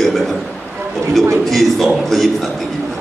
จอไหมครับผมพิจบทที่สองข้อยี่สิบสามถึงยี่สิบห้า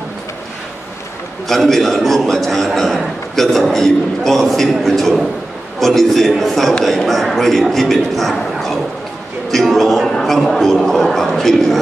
คันเวลาล่วงมาช้านานกษัตริย์อียิปต์ก็สิ้นพระชนม์คนอิสราเอลเศร้าใจมากเพราะเหตุที่เป็นทาสของเขา จึงร้องร่ำครวญขอความช่วยเหลือ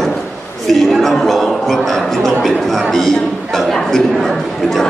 เสียงร่ำร้องเพราะการที่ต้องเป็นทาสนี้ดังขึ้นมาถึงพระเจ้า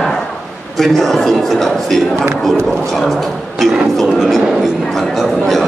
พระเจ้าทรงสดับเสียงร่ำครวญของเขา จึงทรงระลึกถึงพันธสัญญา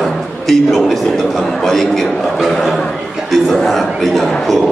ที่พระองค์ได้ทรงกระทำไว้แก่อับราฮั อิสราเอลและยาโคบ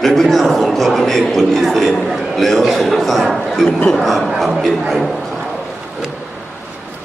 และพระเจ้าทรงทอดพระเนตรคนอิสเอลแล้วทรงทราบถึงสภาพความเป็นไปของเขา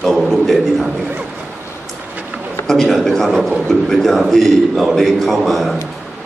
เราร่วมใจที่ทำด้วยกันพระบิดาเจ้าข้าเราขอบคุณพระเจ้าที่เราได้เข้ามา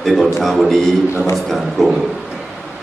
ในตอนเช้าวันนี้นมัสการพระองค์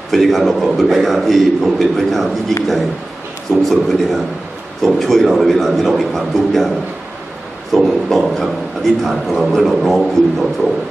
พระเจ้าเราขอบคุณพระเจ้าที่พระองค์เป็นพระเจ้าที่ยิ่งใหญ่สูงสุดพระเจ้าทรงช่วยเราในเวลาที่เรามีความทุกข์ยากทรงตอบคำอธิษฐานของเราเมื่อเราร้องทูลต่อพระองค์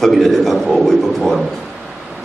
พระบิดาเจ้าข้าขออวยพระพร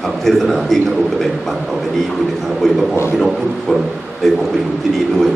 คำเทศนาที่ข้าพเจ้าแบ่งปันต่อไปนี้คุณนะครับอวยพระพรพี่น้องทุกคนในของประโยชน์ที่นี่ด้วย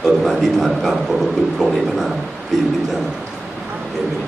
เราต้องการอธิษฐานการขอบพระคุณพระองค์ในพระนามพระเยซูเจ้าเอเมน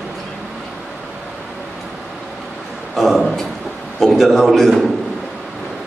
ผมจะเล่าเรื่อง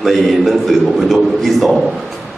ในหนังสืออพยพที่สอง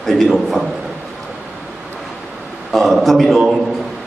ให้พี่น้องฟังถ้าพี่น้อง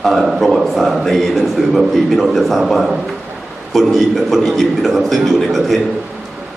อ่านประวัติศาสตร์ในหนังสือแบบพีพี่น้องจะทราบว่า คนอีคนอียิปต์พี่นะครับซึ่งอยู่ในประเทศ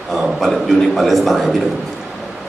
อ่าอยู่ในปาเลสไตน์พี่นะครับ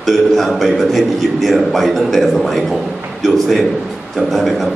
เดินทางไปประเทศอียิปต์เนี่ยไปตั้งแต่สมัยของโยเซฟจำได้ไหมครับ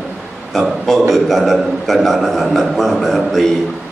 ครับก็เกิดการดันการดานอาหารหนักมากนะครับใน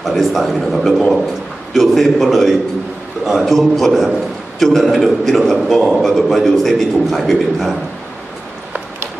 ปาเลสไตน์นะครับ แล้วก็โยเซฟก็เลยช่วงโทษนะครับช่วงนั้นพี่น้องพี่น้องครับก็ปรากฏว่าโยเซฟนี่ถูกขายไปเป็นทาส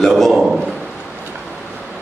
แล้วก็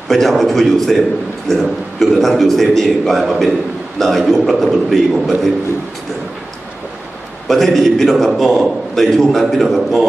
พระเจ้าก็ช่วยโยเซฟนะครับจนกระทั่งโยเซฟนี่กลายมาเป็น นายกรัฐมนตรีของประเทศอียิปต์นประเทศอียิปต์พี่น้องครับก็ในช่วงนั้นพี่น้องครับก็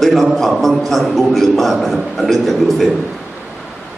ได้รับความมั่งคั่งรุ่งเรืองมากนะครับอันเนื่องจากโยเซฟ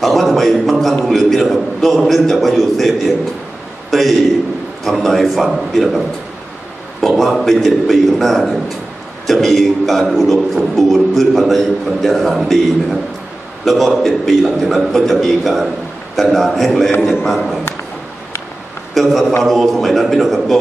ถามว่าทำไมมั่งคั่งรุ่งเรืองพี่นะครับก็เนื่องจากว่าโยเซฟเนี่ยได้ทำนายฝันพี่นะครับ บอกว่าในเจ็ดปีข้างหน้าเนี่ยจะมีการอุดมสมบูรณ์พืชพันธุ์พันธุ์อาหารดีนะครับ แล้วก็เจ็ดปีหลังจากนั้นก็จะมีการกันดารแห้งแล้งอย่างมากมาย กษัตริย์ฟาโรห์สมัยนั้นพี่นะครับก็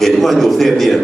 เห็นว่าโยเซฟเนี่ย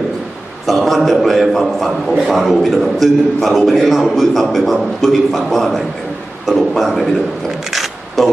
สามารถจะแปลความฝันของฟาโรห์พี่นะครับซึ่งฟาโรห์ไม่ได้เล่าด้วยซ้ำไปว่าตัวเองฝันว่าอะไรนะตลกมากเลยพี่น้องครับ ต้อง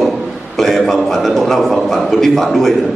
แปลความฝันและต้องเล่าความฝันคนที่ฝันด้วยนะ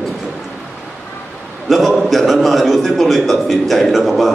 แล้วก็จากนั้นมาโยเซฟก็เลยตัดสินใจนะครับว่า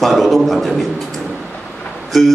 ฟาโรห์ต้องทำอย่างนี้ คือ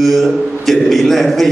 เจ็ดปีแรกให้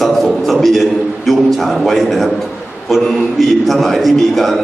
สะสมเสบียงยุ่งฉางไว้นะครับ คนอียิปต์ทั้งหลายที่มีการ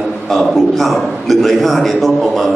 ปลูกข้าวหนึ่งในห้าเนี่ยต้องเอามา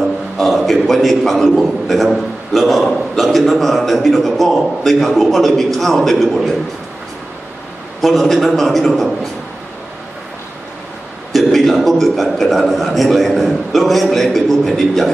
เก็บไว้ในคลังหลวงนะครับ แล้วก็หลังจากนั้นมานะพี่น้องครับก็ในคลังหลวงก็เลยมีข้าวเต็มไปหมดเลยพอหลังจากนั้นมาพี่น้องครับเจ็ดปีหลังก็เกิดการกระดานอาหารแห้งแล้งนะแล้วแห้งแล้งเป็นทั่วแผ่นดินใหญ่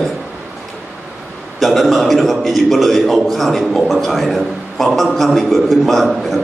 จากนั้นมาพี่น้องครับอียิปต์ก็เลยเอาข้าวนี้ออกมาขายนะความตั้งคั่งนี่เกิดขึ้นมากนะครับ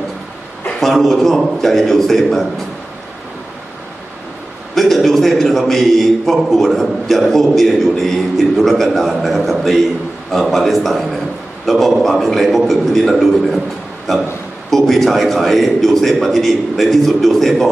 ฟาโรห์ชอบใจโยเซฟมาก เนื่องจากโยเซฟพี่น้องครับมีครอบครัวนะครับยาโคบเนี่ยอยู่ในถิ่นทุรกันดารนะครับกับในปาเลสไตน์นะครับ แล้วก็ความแห้งแล้งก็เกิดขึ้นที่นั่นด้วยนะครับครับพวกพี่ชายขายโยเซฟมาที่นี่ในที่สุดโยเซฟก็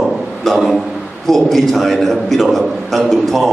นำพวกพี่ชายนะครับ พี่น้องครับทั้งคุณพ่อ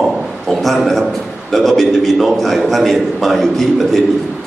ของท่านนะครับ แล้วก็เบนจามินน้องชายของท่านเนี่ยมาอยู่ที่ประเทศอียิปต์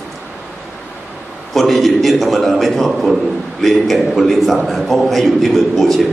คนอียิปต์เนี่ยธรรมดาไม่ชอบคนเลี้ยงแกะคนเลี้ยงสัตว์นะเขาให้อยู่ที่เมืองโกเชน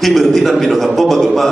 ที่เมืองที่นั่นพี่น้องครับก็ปรากฏว่า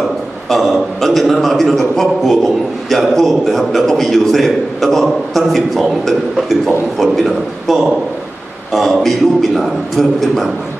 หลังจากนั้นมาพี่น้องครับครอบครัวของยาโคบนะครับ แล้วก็มีโยเซฟ แล้วก็ทั้งสิบสองสิบสองคนพี่น้องครับก็มีลูกมีหลานเพิ่มขึ้นมากมาย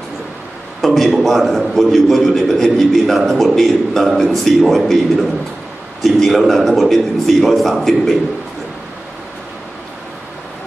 พระบีบอกว่านะครับคนอยู่ก็อยู่ในประเทศอียิปต์นี่นานทั้งหมดนี่นานถึง 400 ปีพี่น้องครับจริงๆ แล้วนานทั้งหมดนี่ถึง 430 ปี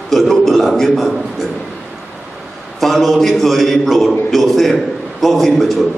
เกิดลูกเกิดหลานเยอะมากฟาโรห์ที่เคยโปรดโยเซฟก็สิ้นประชน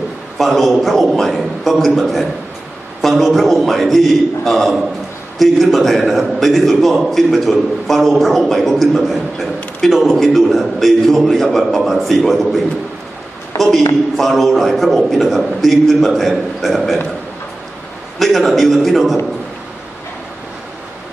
าโรห์พระองค์ใหม่ก็ขึ้นมาแทนฟาโรห์พระองค์ใหม่ที่ที่ขึ้นมาแทนนะครับในที่สุดก็สิ้นประชนฟาโรห์พระองค์ใหม่ก็ขึ้นมาแทนนะพี่น้องลองคิดดูนะในช่วงระยะเวลาประมาณ 400กว่าปีก็มีฟาโรห์หลายพระองค์พี่นะครับที่ขึ้นมาแทนนะครับแบบนั้นในขณะเดียวกันพี่น้องครับ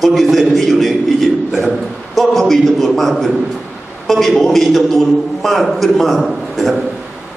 คนอิสราเอลที่อยู่ในอียิปต์นะครับ ก็ทวีจำนวนมากขึ้นพระบีบอกว่ามีจำนวนมากขึ้นมากนะครับ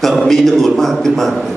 ครับมีจำนวนมากขึ้นมากเลย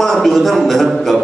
มากจนกระทั่งนะครับกับ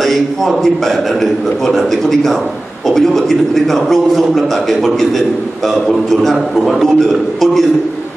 ในข้อที่แปดนะหนึ่งขอโทษนะในข้อที่เก้าอพยพบทที่หนึ่งที่เก้าพระองค์ทรงประกาศแก่คนอิสราเอลเอ่อคนชนชาติบอกว่าดูเถิดคนอิส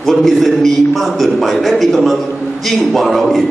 คนอิเอลมีมากเกินไปและมีกำลังยิ่งกว่าเราอีก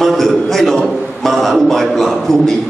มาเถิดให้เรามาหาอุบายปราบพวกนี้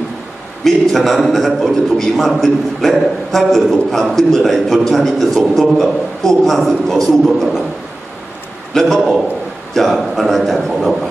มิฉะนั้นนะครับเขาจะทวีมากขึ้น และถ้าเกิดสงครามขึ้นเมื่อใดชนชาตินี้จะสมทบกับพวกข้าศึกต่อสู้รบกับเราและก็ออกจากอาณาจักรของเราไป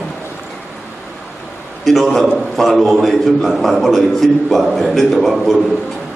พี่น้องครับฟาโรในชุดหลังมาก็เลยคิดกว่าแผนเนื่องจากว่าคน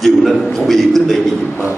ยิวนั้นทวีขึ้นในอียิปต์มาก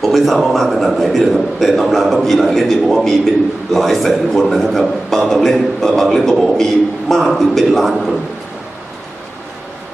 ผมไม่ทราบว่ามากขนาดไหนพี่นะครับ แต่ตำราพระพีหลายเล่มเนี่ยบอกว่ามีเป็นหลายแสนคนนะครับ บางตำเล่มบางเล่มก็บอกว่ามีมากถึงเป็นล้านคน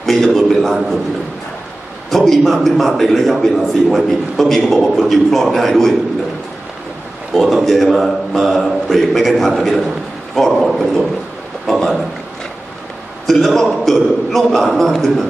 มีจำนวนเป็นล้านคนพี่น้องเขามีมากขึ้นมากในระยะเวลาสี่ร้อยปีพระพีก็บอกว่าคนยิวคลอดง่ายด้วยน้องโอ้ตำแยมามาเบรกไม่ค่อยทันนะพี่นะครับคลอดก่อนกำหนด ประมาณนั้นเสร็จแล้วก็เกิดลูกหลานมากขึ้นมา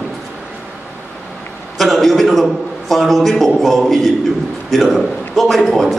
ขณะเดียวพี่น้องครับฟาโรห์ที่ปกครองอียิปต์อยู่พี่น้องครับก็ไม่พอใจ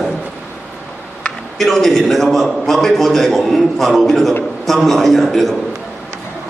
พี่น้องจะเห็นนะครับว่าความไม่พอใจของฟาโรห์พี่น้องครับทำหลายอย่างพี่น้องครับ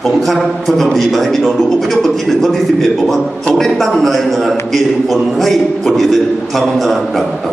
ผมคัดพระคัมภีร์มาให้พี่น้องดูอพยพบทที่หนึ่งข้อที่สิบเอ็ดบอกว่า เขาได้ตั้งนายงานเกณฑ์คนให้คนอิสราเอลทำงานดักตั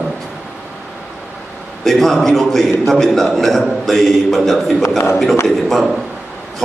ในภาพพี่น้องเคยเห็นถ้าเป็นหนังนะครับในบัญญัติสิบประการพี่น้องจะเห็นว่า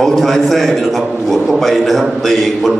เขาใช้แส้พี่น้องครับหัวเข้าไปนะครับในคน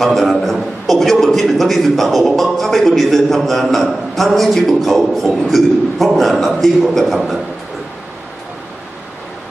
ทำงานนะครับอพยพบทที่หนึ่งข้อที่สิบสามบอกว่าบังคับให้คนอิสราเอลทำงานหนักทั้งให้ชีวิตของเขาขมขื่นเพราะงานหนักที่เขากระทำนั้น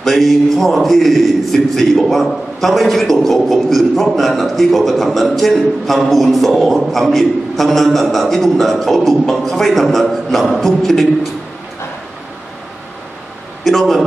ในข้อที่14บสี่บอกว่าทำให้ชีวิตของเขาขมขื่นเพราะงานหนักที่เขากระทำนั้น เช่นทำปูนสอทำอิฐทำงานต่างๆ ที่ทุ่งนาเขาถูกบังคับให้ทำงานหนักทุกชนิดพี่น้องครับ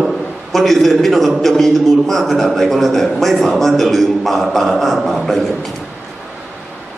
คนอิสราเอลพี่น้องครับจะมีจำนวนมากขนาดไหนก็แล้วแต่ ไม่สามารถจะลืมปาตาอ้าปากได้เลย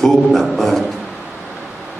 ทุกข์หนักมาก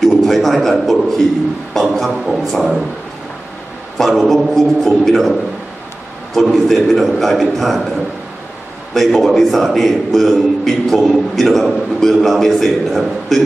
อยู่ภายใต้การกดขี่บังคับของฟาโรห์ฟาโรห์ก็ควบคุมพี่น้องคนอิสราเอลพี่น้องกลายเป็นทาสนะครับในประวัติศาสตร์นี่เมืองปิทงพี่น้องครับเมืองราเมเซสนะครับ ซึ่ง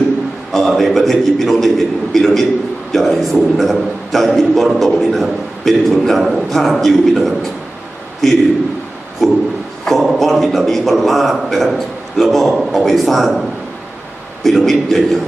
ในประเทศอียิปต์พี่น้องจะเห็นพีระมิดใหญ่สูงนะครับใจอิฐก้อนโตนี่นะครับ เป็นผลงานของทาสยิวพี่น้องครับ ที่ขุดก้อนก้อนหินเหล่านี้ก็ลากนะครับ แล้วก็เอาไปสร้างพีระมิดใหญ่ๆ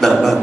หนักมาก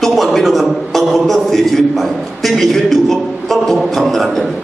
ทุกวันพี่น้องครับบางคนก็เสียชีวิตไป ที่มีชีวิตอยู่ก็ก็ต้องทำงานอย่างนี้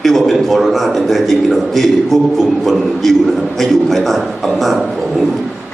เรียกว่าเป็นทรราชอย่างแท้จริงน้องที่ควบคุมคนยิวนะครับให้อยู่ภายใต้อำนาจของ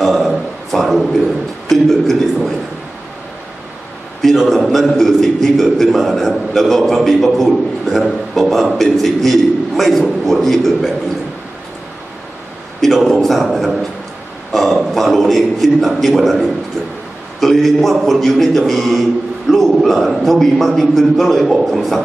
อ่อฟาโรห์ไปเลยซึ่งเกิดขึ้นในสมัยนั้น พี่น้องครับนั่นคือสิ่งที่เกิดขึ้นมานะครับ แล้วก็พระบีก็พูดนะครับบอกว่าเป็นสิ่งที่ไม่สมควรที่จะเกิดแบบนี้เลยพี่น้องคงทราบนะครับฟาโรห์นี่คิดหนักยิ่งกว่านั้นอีกเกรงว่าคนยิวนี่จะมีลูกหลานทวีมากยิ่งขึ้นก็เลยออกคำสั่ง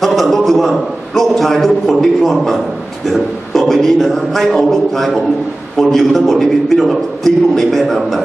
คำสั่งก็คือว่าลูกชายทุกคนที่คลอดมาเดี๋ยวต่อไปนี้นะให้เอาลูกชายของคนยิวทั้งหมดที่พี่น้องครับทิ้งลงในแม่น้ำไหน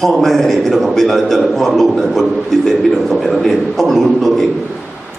พ่อแม่เนี่ยพี่น้องครับเวลาจะคลอดลูกนะคนอิสราเอลพี่น้องสมัยนั้นเนี่ยต้องรู้ตัวเอง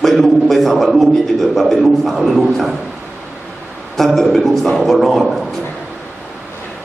ไม่รู้ไม่ทราบว่าลูกนี้จะเกิดมาเป็นลูกสาวหรือลูกชายถ้าเกิดเป็นลูกสาวก็รอด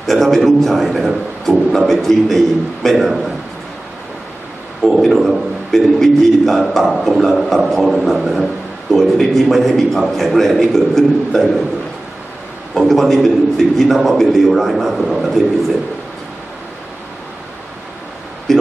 แต่ถ้าเป็นลูกชายนะครับ ถูกนำไปทิ้งในแม่น้ำโอ้พี่น้องครับ เป็นวิธีการตัดกำลังตัดทอนกำลังนะครับ โดยชนิดที่ไม่ให้มีความแข็งแรงนี่เกิดขึ้นได้เลยผมคิดว่านี่เป็นสิ่งที่นับว่าเป็นเลวร้ายมากสำหรับประเทศอิสราเอล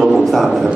น้องคงทราบนะครับ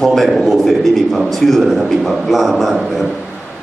พ่อแม่ของโมเสสนี่มีความเชื่อนะครับ มีความกล้ามากนะครับ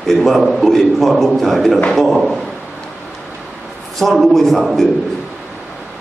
เห็นว่าตัวเองคลอดลูกชายพี่น้องก็ ซ่อนลูกไว้สามเดือน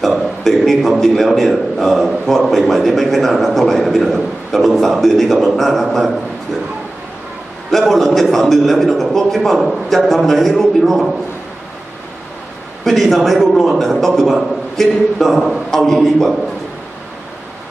กับเด็กนี่ความจริงแล้วเนี่ยคลอดใหม่ๆนี่ไม่ค่อยน่ารักเท่าไหร่นะพี่น้องครับกำลังสามเดือนนี่กำลังน่ารักมากและพอหลังจากสามเดือนแล้วพี่น้องครับก็คิดว่าจะทำไงให้ลูกนี่รอดวิธีทำให้ลูกรอดนะครับก็คือว่าคิดว่าเอาอย่างนี้ดีกว่า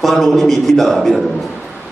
ฟาโรห์นี่มีธิดาพี่น้องครับ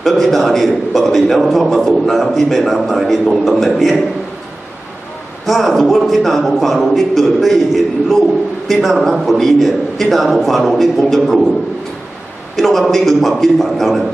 แล้วธิดาเนี่ยปกติแล้วชอบมาส่งน้ำที่แม่น้ำนายนี่ตรงตำแหน่งเนี้ยถ้าสมมติทิดาของฟาโรห์นี่เกิดได้เห็นลูกที่น่ารักคนนี้เนี่ยทิดาของฟาโรห์นี่คงจะโกรธพี่น้องครับนี่คือความคิดฝันเขานะ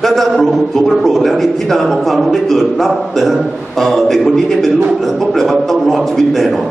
แล้วถ้าโกรธสมมติโกรธแล้วนี่ทิดาของฟาโรห์ได้เกิดรับนะฮะเออเด็กคนนี้เนี่ยเป็นลูกนะก็แปลว่าต้องรอดชีวิตแน่นอน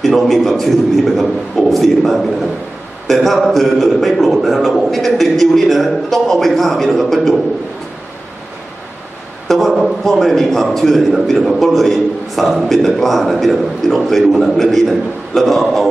พี่น้องมีความเชื่อนี้ไหมครับ โอ้เสียมากเลยนะครับ แต่ถ้าเธอเกิดไม่โกรธนะครับเราบอกนี่เป็นเด็กยิวนี่นะต้องเอาไปฆ่าพี่น้องครับก็จบแต่ว่าพ่อแม่มีความเชื่อนี่นะพี่น้องครับก็เลยสารเป็นตะกร้านะพี่น้องครับพี่น้องเคยดูหนังเรื่องนี้นะแล้วก็เอา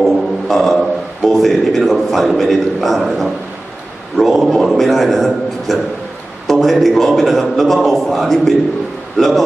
โมเสสนี่พี่น้องครับใส่ลงไปในตะกร้านะครับ ร้องก่อนไม่ได้นะฮะจะต้องให้เด็กร้องไปนะครับ แล้วก็เอาฝาที่ปิดแล้วก็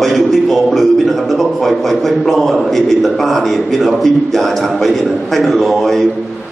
ไปอยู่ที่กองปลือพี่นะครับ แล้วก็คอยคอยค่อยปล้อนไอ้ไอ้ตะกร้านี่พี่นะครับที่ยาชันไว้เนี่ยนะให้มันลอย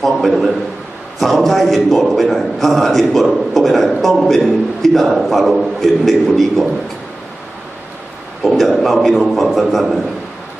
คล่องไปตรงนั้นสาวใช้เห็นก่อนก็ไม่ได้ทหารเห็นก่อนก็ไม่ได้ ต้องเป็นทิดาของฟาโรห์เห็นเด็กคนนี้ก่อน ผมอยากเล่าพี่น้องฟังสั้นๆนะ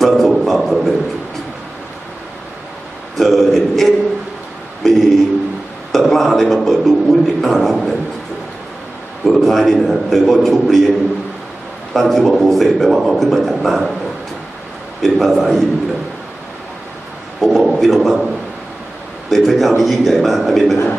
ประสบความสำเร็จเธอเห็นเอ๊ะมีตะกร้าอะไรมาเปิดดูอุ้ยเด็กน่ารักเลยผลสุดท้ายนี่นะเธอก็ชุบเลี้ยงตั้งชื่อว่าโมเสสแปลว่าเอาขึ้นมาจากน้ำเป็นภาษาอินนะผมบอกพี่น้องว่า ในพระเจ้านี่ยิ่งใหญ่มากอาเมนไหมครับ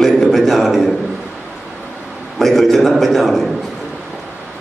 เล่นกับพระเจ้าเนี่ย ไม่เคยชนะพระเจ้าเลย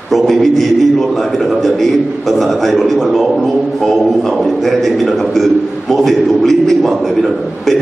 พระองมีวิธีที่ลวดลายพี่นะครับอย่างนี้ภาษาไทยเราเรียกว่าล้อมล้วงคองูเห่าอย่างแท้จริงพี่นะครับคือ โมเสสถูกลิ้นไม่วางเลยพี่นะครับเป็น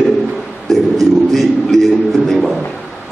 เด็กจิ๋วที่เลี้ยงขึ้นในวัง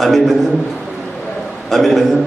อาเมนไหมครับอาเมนไหมครับ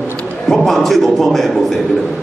เพราะความเชื่อของพ่อแม่โมเสสพี่นะครับ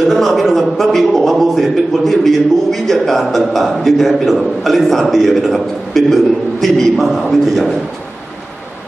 จากนั้นมาพี่น้องครับพระบีก็บอกว่าโมเสสเป็นคนที่เรียนรู้วิทยาการต่างๆเยอะแยะพี่น้องครับอเล็กซานเดียพี่นะครับ เป็นเมืองที่มีมหาวิทยาลัย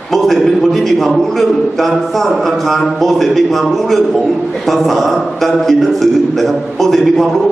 โมเสสเป็นคนที่มีความรู้เรื่องการสร้างอาคารโมเสสมีความรู้เรื่องของภาษาการเขียนหนังสือนะครับโมเสสมีความรู้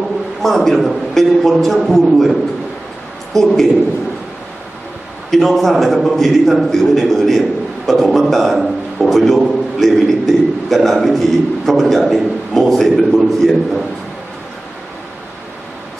มากพี่น้องครับ เป็นคนช่างพูดด้วย พูดเก่งพี่น้องทราบไหมครับบางทีที่ท่านถือไว้ในมือเนี่ยปฐมกาล อพยพเลวีนิติกันดารวิถีพระบัญญัตินี่โมเสสเป็นคนเขียนครับ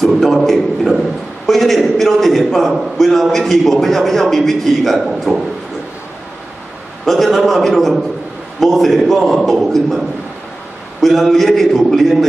สุดยอดเก่งพี่น้องเพราะฉะนั้นพี่น้องจะเห็นว่า เวลาวิธีของพระเจ้าพระเจ้ามีวิธีการของพระองค์หลังจากนั้นมาพี่น้องครับ โมเสสก็โตขึ้นมา เวลาเลี้ยงนี่ถูกเลี้ยงใน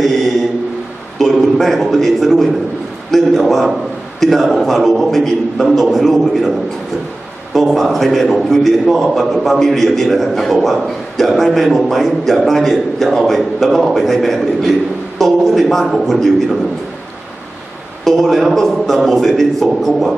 โดยคุณแม่ของตัวเองซะด้วยนะเนื่องจากว่าที่นาของฟาโรห์ก็ไม่มีน้ำนมให้ลูกเลยพี่น้องครับ ก็ฝากให้แม่นมช่วยเลี้ยงก็ปรากฏว่ามิเรียมนี่นะครับบอกว่าอยากได้แม่นมไหมอยากได้เนี่ยจะเอาไปแล้วก็เอาไปให้แม่ตัวเองเลี้ยงโตขึ้นในบ้านของคนยิวพี่น้องครับโตแล้วก็นำโมเสสได้ส่งเข้าวัง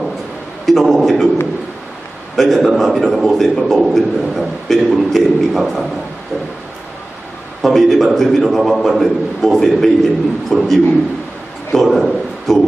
พี่น้องลองคิดดูแล้วจากนั้นมาพี่น้องครับโมเสสก็โตขึ้นนะครับ เป็นคนเก่งมีความสามารถพระมีได้บันทึกพี่น้องครับว่าวันหนึ่ง โมเสสไปเห็นคนยิวโทษนะถูก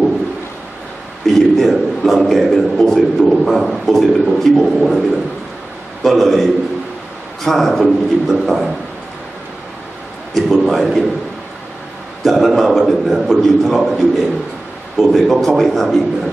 อียิปต์เนี่ยรังแกเป็นโมเสสโกรธมากโมเสสเป็นคนที่โมโหนะพี่น้องก็เลยฆ่าคนอียิปต์นั้นตายผิดกฎหมายพี่น้องจากนั้นมาวันหนึ่งนะคนยิวทะเลาะกันอยู่เองโมเสสก็เข้าไปห้ามอีกนะ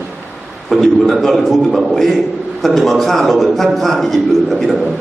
คนยู่คนนั้นก็เลยพูดขึ้นมาบอกเอ๊ะท่านจะมาฆ่าเราเหมือนท่านฆ่าอียิปต์หรือนะพี่น้อง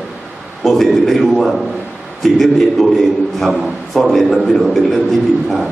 โมเสสถึงได้รู้ว่าสิ่งที่ตัวเองตัวเองทำซ่อนเร้นนั้นพี่น้องเป็นเรื่องที่ผิดพลาด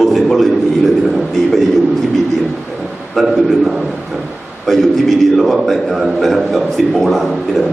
โมเสสก็เลยหนีเลยพี่น้องหนีไปอยู่ที่มีเดียนนะครับนั่นคือเรื่องราวนะครับไปอยู่ที่มีเดียนแล้วก็แต่งงานนะครับกับสิบโบราณพี่น้อง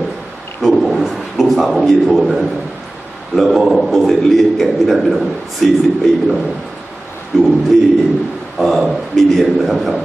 ลูกของลูกสาวของเยโทนนะครับแล้วก็โมเสสเลี้ยงแกะที่นั่นพี่น้องสี่สิบปีพี่น้องอยู่ที่เอ่อมีเดียนนะครับครับ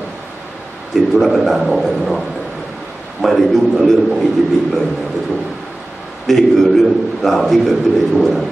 จิตธุรกันดารออกไปข้างนอกนะครับไม่ได้ยุ่งกับเรื่องของอียิปต์เลยนะในช่วงนี่คือเรื่องราวที่เกิดขึ้นในช่วงนั้น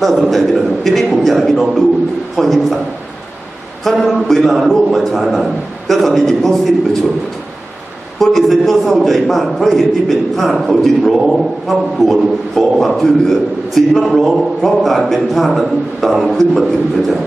น่าสนใจที่นะครับทีนี้ผมอยากให้พี่น้องดูข้อยี่สิบสามขั้นเวลาล่วงมาช้านานกษัตริย์อียิปต์ก็สิ้นประชนคนอิสราเอลก็เศร้าใจมากเพราะเหตุที่เป็นทาสเขาจึงร้องพร่ำครวญขอความช่วยเหลือสียงร้องร้องเพราะการเป็นทาสนั้นดังขึ้นมาถึงพระเจ้า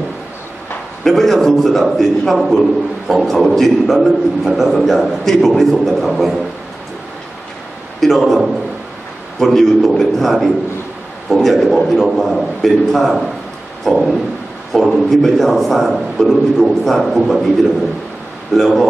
และพระเจ้าทรงสดับเสียงร่ำครวญของเขาจึงระลึกถึงพันธสัญญาที่พระองค์ได้ทรงกระทำไว้พี่น้องครับคนยิวตกเป็นท่าสนี่ ผมอยากจะบอกพี่น้องว่าเป็นท่าสของคนที่พระเจ้าสร้างมนุษย์ที่พระองค์สร้างทุกวันนี้ที่เราแล้วก็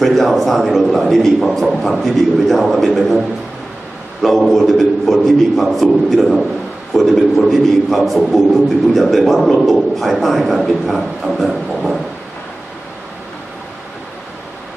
พระเจ้าสร้างให้เราทั้งหลายได้มีความสัมพันธ์ที่ดีกับพระเจ้าอาเมนไหมครับ เราควรจะเป็นคนที่มีความสุขที่เราทำควรจะเป็นคนที่มีความสมบูรณ์ทุกสิ่งทุกอย่างแต่ว่าเราตกภายใต้การเป็นทาสอำนาจของมัน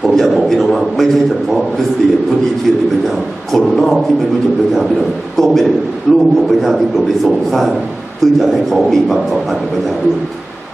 ผมอยากบอกพี่น้องว่าไม่ใช่เฉพาะคริสเตียนผู้ที่เชื่อในพระเจ้า คนนอกที่ไม่รู้จักพระเจ้าพี่น้องก็เป็นลูกของพระเจ้าที่พระองค์ได้ทรงสร้างเพื่อจะให้เขามีความสัมพันธ์กับพระเจ้าด้วย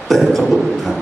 แต่เขาตกเป็นทาส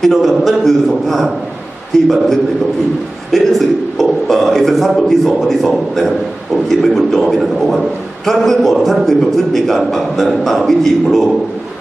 พี่น้องครับนั่นคือสภาพที่บันทึกในคัมภีร์ในหนังสือเอเฟซัสบทที่สองบทที่สองนะครับผมเขียนไว้บนจอพี่นะครับบอกว่าท่านเมื่อก่อนท่านเคยประพฤติในการบาปนั้นตามวิถีของโลก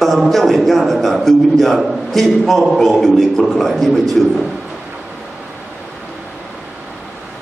ตามเจ้าแห่งญาติอากาศคือวิญญาณที่ครอบครองอยู่ในคนหลายที่ไม่เชื่อ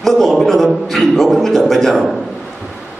เมื่อก่อนพี่น้องครับเราไม่รู้จักพระเจ้า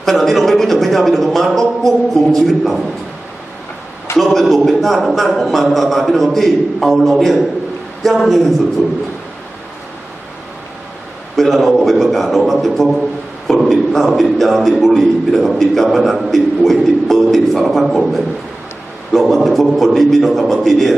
ขขณะที่เราไม่รู้จักพระเจ้าพี่น้องครับมารก็ควบคุมชีวิตเราเราเป็นตัวเป็นทาสอำนาจของมารตาตาพี่น้องครับที่เอาเราเนี่ยย่ำแย่สุดๆเวลาเราออกไปประกาศเรามักจะพบคนติดเหล้าติดยาติดบุหรี่พี่น้องครับติดการพนันติดหวยติดเบอร์ติดสารพัดหมดเลย เรามักจะพบคนที่พี่น้องครับบางทีเนี่ย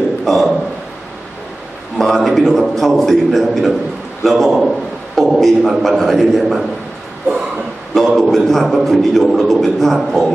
มาที่พี่น้องครับเข้าสิงนะครับพี่น้องแล้วก็โอ้มีปัญหาเยอะแยะมากเราตกเป็นทาสวัตถุนิยม เราตกเป็นทาสของ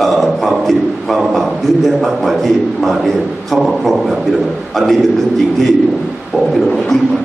อความผิดความบาปเยอะแยะมากมายที่มาเนี่ยเข้ามาครอบงำพี่น้องอันนี้เป็นเรื่องจริงที่ผมบอกพี่น้องยิ่งมาก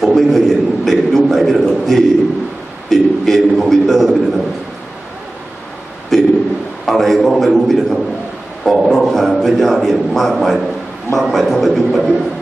ผมไม่เคยเห็นเด็กยุคไหนพี่น้องที่ติดเกมคอมพิวเตอร์พี่น้องติด อะไรก็ไม่รู้พี่น้องออกนอกทางพระเจ้าเนี่ยมากมาย มากมายเท่ากับยุคปัจจุบัน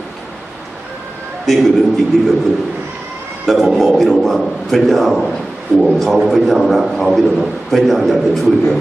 นี่คือเรื่องจริงที่เกิดขึ้น และผมบอกพี่น้องว่าพระเจ้าห่วงเขาพระเจ้ารักเขาพี่น้องพระเจ้าอยากจะช่วยเหลือ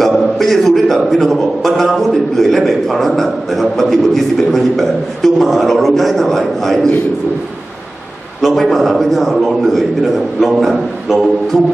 กับพระเยซูได้ตรัสพี่น้องเขาบอกบรรดาผู้เหน็ดเหนื่อยและแบกภาระหนักนะครับมัทธิวบทที่11ข้อ28จงมาหาเราเราย้ายทั้งหลายหายเหนื่อยเป็นสุขเราไม่มาหาพระเจ้าเราเหนื่อยพี่น้องครับเราหนักเราทุกข์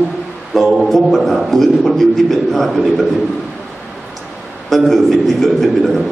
เราพบปัญหาเหมือนคนยิวที่เป็นทาสอยู่ในประเทศนั่นคือสิ่งที่เกิดขึ้นพี่น้องครับ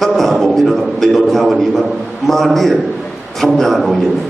ถ้าถามผมพี่น้องครับในตอนเช้าวันนี้ว่า มาเนี่ยทำงานเราอย่างไร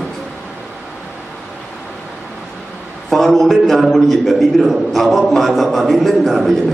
ฟาโรเล่นงานบริยิตแบบนี้พี่น้องครับถามว่ามาซาตานนี้เล่นงานเราอย่างไร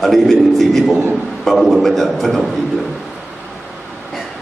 อันนี้เป็นสิ่งที่ผมประมวลมาจากพระคัมภีร์พี่น้อง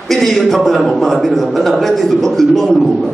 วิธีทำงานของมารพี่น้องครับอันดับแรกที่สุดก็คือล่อลวงเรา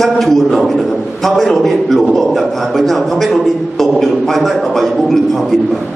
ชักชวนเราพี่นะครับทำให้เรานี่หลงออกจากทางพระเจ้าทำให้เรานี่ตกอยู่ภายใต้อบายมุขหรือความผิดบาป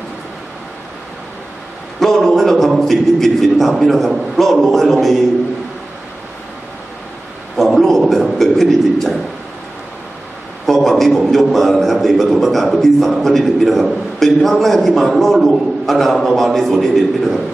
ล่อลวงให้เราทำสิ่งที่ผิดศีลธรรมนี่นะครับล่อลวงให้เรามีความโลภนะครับเกิดขึ้นในจิตใจข้อความที่ผมยกมานะครับ ในปฐมกาลบทที่สามข้อที่หนึ่งนี่นะครับ เป็นครั้งแรกที่มาล่อลวงอาดามอาวานในสวนเอเดนนี่นะครับ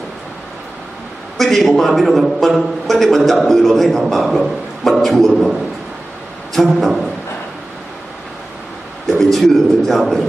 วิธีของมารพี่น้องครับ มันไม่ได้มันจับมือเราให้ทำบาปหรอกมันชวนเรา ชักนำอย่าไปเชื่อพระเจ้าเลย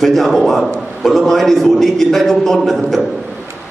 พระเจ้าบอกว่า ผลไม้ในสวนนี้กินได้ทุกต้นนะครับ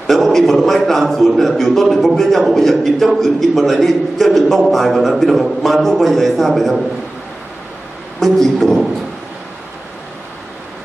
แต่ว่ามีผลไม้กลางสวนเนี่ยอยู่ต้นหนึ่งพระเจ้าบอกว่าอยากกินเจ้าขืนกินวันไหนนี่เจ้าจะต้องตายวันนั้นพี่น้องมารพูดว่าอย่างไรทราบไหมครับไม่จริงหรอก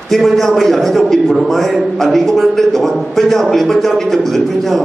ที่พระเจ้าไม่อยากให้เจ้ากินผลไม้ อันนี้ก็ไม่ได้เนื่องจากว่า พระเจ้าหรือพระเจ้านี่จะเหมือนพระเจ้า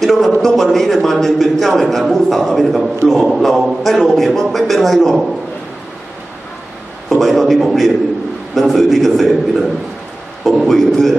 พี่น้องครับทุกวันนี้เนี่ยมันยังเป็นเจ้าแห่งการมุ่งสาพี่นะครับหลอกเราให้เราเห็นว่าไม่เป็นไรหรอกสมัยตอนที่ผมเรียนหนังสือที่เกษตรพี่นะผมคุยกับเพื่อน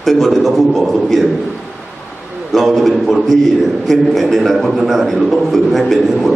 เพื่อนคนหนึ่งก็พูดบอกสมเกียรติเราจะเป็นคนที่เนี่ยเข้มแข็งในอนาคตข้างหน้าเนี่ยเราต้องฝึกให้เป็นให้หมด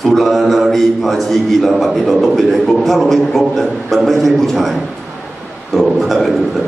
สุรานารีภาชีกีฬาบัตนี่เราต้องเป็นให้ครบถ้าเราไม่ครบนะมันไม่ใช่ผู้ชายโตมากเลยนะ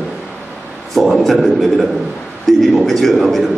สอนชั้นหนึ่งเลยพี่นะดีที่ผมไม่เชื่อเขาไม่ได้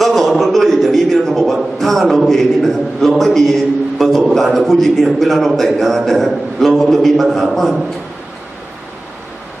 ก็สอนคนด้วยอย่างนี้พี่นะครับบอกว่า ถ้าเราเองนี่นะเราไม่มีประสบการณ์กับผู้หญิงเนี่ย เวลาเราแต่งงานนะฮะเราจะมีปัญหามาก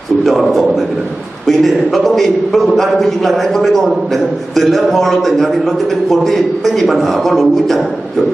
สุดยอดสอนเลยพี่นะวีเนี่ยเราต้องมีประสบการณ์กับผู้หญิงหลายๆคนไปก่อนนะเสร็จแล้วพอเราแต่งงานนี่เราจะเป็นคนที่ไม่มีปัญหาเพราะเรารู้จักจบ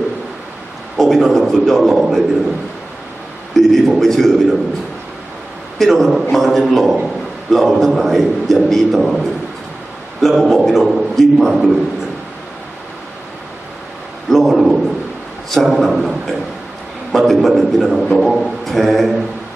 โอ้พี่น้องครับสุดยอดหลอกเลยพี่น้องดีที่ผมไม่เชื่อพี่น้องพี่น้องครับมายังหลอก เราทั้งหลายอย่างนี้ตลอดเลยแล้วผมบอกพี่น้องยิ่งมากเลยล่อลวงชักนำเราไปมาถึงวันหนึ่งพี่น้องเราก็แพ้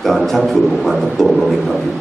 การชักชวนของมันต้องตกลงในความผิด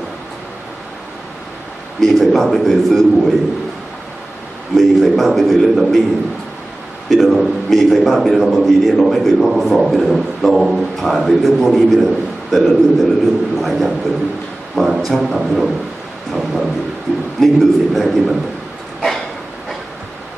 มีใครบ้างไม่เคยซื้อหวย มีใครบ้างไม่เคยเล่นลัมมี่พี่น้องมีใครบ้างพี่น้องบางทีเนี่ยเราไม่เคยลอกข้อสอบพี่น้องเราผ่านไปเรื่องพวกนี้พี่น้องแต่ละเรื่องแต่ละเรื่องหลายอย่างเกิดขึ้น มาชักนำให้เราทำความผิดนี่คือสิ่งแรกที่มัน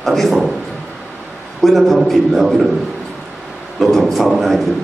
อันที่สองเวลาทำผิดแล้วพี่น้องเราทำซ้ำง่ายขึ้น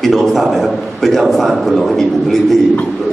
พี่น้องทราบไหมครับพระเจ้าสร้างคนเราให้มีบุคลิกที่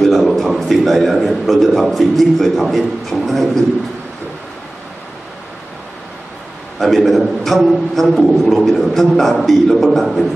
เวลาเราทำสิ่งใดแล้วเนี่ย เราจะทำสิ่งที่เคยทำเนี่ยทำง่ายขึ้นอาเมนไหมครับทั้งทั้งปู่ทั้งลมพี่น้องทั้งดานดีแล้วก็ดานเป็น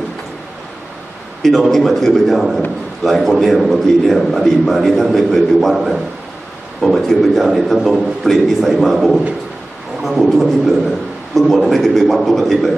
พี่น้องที่มาเชื่อพระเจ้านะครับ หลายคนเนี่ยบางทีเนี่ยอดีตมานี่ท่านไม่เคยไปวัดนะพอมาเชื่อพระเจ้าเนี่ยท่านต้องเปลี่ยนนิสัยมาโบสถ์มาโบสถ์ทุกอาทิตย์เลยนะเมื่อก่อนไม่เคยไปวัดทุกอาทิตย์เลย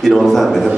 พี่น้องทราบไหมครับ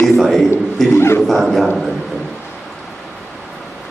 นิสัยที่ดีต้องสร้างยากนะ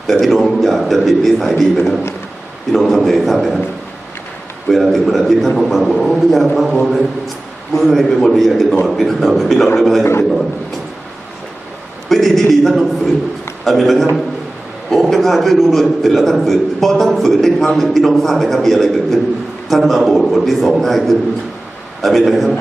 แต่พี่น้องอยากจะติดนิสัยดีไหมครับพี่น้องทำไงทราบไหมครับเวลาถึงวันอาทิตย์ท่านต้องมาบอกโอ้ไม่อยากมาโบสถ์เลยเมื่อยไปหมดเลยอยากจะนอนพี่น้องพี่น้องเลยว่าอยากจะนอน วิธี ที่ดีท่านต้องฝืนอามีนไหมครับโอ้เจ้าข้าช่วยดูหน่อยเสร็จแล้วท่านฝืนพอท่านฝืนได้ครั้งหนึ่งพี่น้องทราบไหมครับมีอะไรเกิดขึ้น ท่านมาโบสถ์ผลที่สองง่ายขึ้นอามีนไหมครับ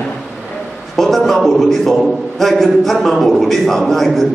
พอท่านมาโบสถ์ผลที่สองง่ายขึ้น ท่านมาโบสถ์ผลที่สามง่ายขึ้น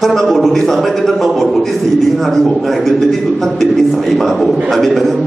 ท่านมาโบสถ์ผลที่สามง่ายขึ้นท่านมาโบสถ์ผลที่สี่ที่ห้าที่หกง่ายขึ้นในที่สุดท่านติดนิสัยมาโบสถ์อามีนไหมครับ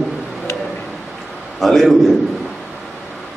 อาเลลูยา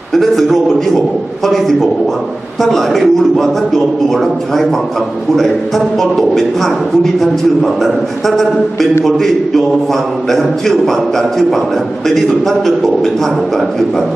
ในหนังสือโรมบทที่หก ข้อที่สิบหกบอกว่าท่านหลายไม่รู้หรือว่าท่านโยมตัวรับใช้ฟังคำของผู้ใดท่านก็ตกเป็นทาสของผู้ที่ท่านเชื่อฟังนั้นถ้าท่านเป็นคนที่โยมฟังนะครับเชื่อฟังการเชื่อฟังนะในที่สุดท่านจะตกเป็นทาสของการเชื่อฟัง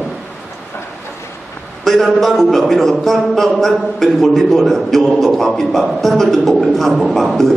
ในนั้นท่านอุกับพี่น้องครับท่านท่านเป็นคนที่โทษนะโยมต่อความผิดบาปท่านก็จะตกเป็นทาสของบาปด้วย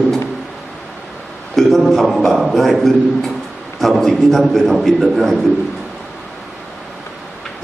คือท่านทำบาปง่ายขึ้นทำสิ่งที่ท่านเคยทำผิดนั้นง่ายขึ้น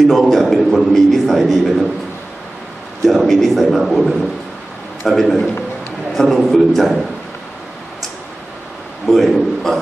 พี่น้องอยากเป็นคนมีนิสัยดีไหมครับอยากมีนิสัยมากโกรธไหมครับถ้าเป็นไหมท่านต้องฝืนใจ เมื่อยมา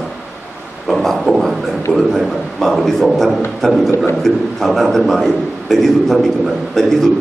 ลำบากก็มาแต่ผลท้ายมามาวันที่สองท่าน ท่านมีกำลังขึ้นคราวหน้าท่านมาเองในที่สุดท่านมีกำลังในที่สุด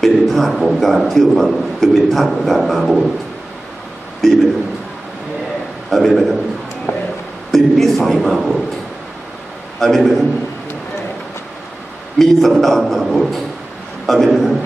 เป็นธาตุของการเชื่อฟังคือเป็นธาตุของการมาโบสถ์ดีไหมครับอาเมนไหมครับติดนิสัยมาโบสถ์อาเมนไหมครับ มีสันดานมาหมดอาเมนไหมครับ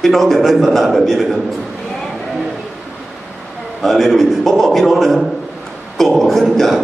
พี่น้องอยากได้สันดานแบบนี้ไหมครับอาเลลูยาผมบอกพี่น้องนะก่อขึ้นจาก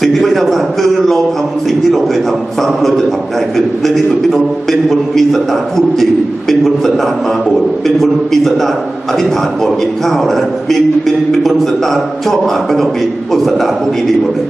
สิ่งที่พระเจ้าสร้างคือเราทำสิ่งที่เราเคยทำซ้ำเราจะทำง่ายขึ้น ในที่สุดพี่น้องเป็นคนมีสันดานพูดจริง เป็นคนสันดานมาโบสถ์เป็นคนมีสันดานอธิษฐานก่อนกินข้าวนะฮะมีเป็นเป็นคนสันดานชอบอ่านพระคัมภีร์โอ้สันดานพวกนี้ดีหมดเลย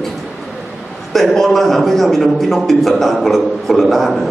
แต่ก่อนมาหาพระเจ้าพี่น้องพี่น้องติดสันดานคนละคนละด้านนะ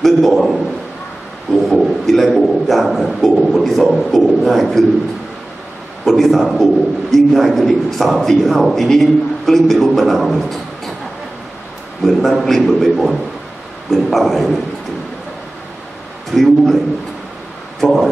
เมื่อก่อนโกหกที่แรกโกหกยากนะโกหกคนที่สองโกหกง่ายขึ้น คนที่สามโกหกยิ่งง่ายขึ้นอีกสามสี่ห้าทีนี้กลิ้งเป็นลูกมะนาวเลยเหมือนนั่งกลิ้งบนใบก่อนเหมือนปลาไหลเลยพลิ้วเลยเพราะอะไร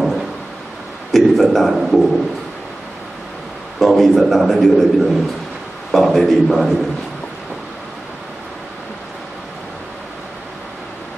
ติดสันดานโกหกเรามีสันดานนั่นเยอะเลยพี่น้องบาปในดีมาเนี่ย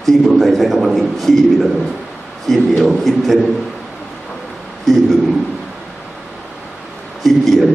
ที่คนไท ยใช้คำว่าขี้ไปเลยขี้เหนียวขี้เท็จขี้หึงขี้เกียจ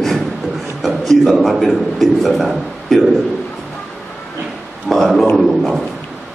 ขี้สารพัดเป็นติดสนานที่เรามาล่อลวงเรา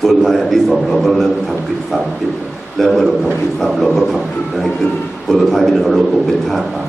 ตัวท้ายอันที่สองเราก็เริ่มทำผิดซ้ำผิดแล้วเมื่อเราทำผิดซ้ำเราก็ทำผิดได้ขึ้นตัวท้ายเป็นเราตกเป็นทาสบาป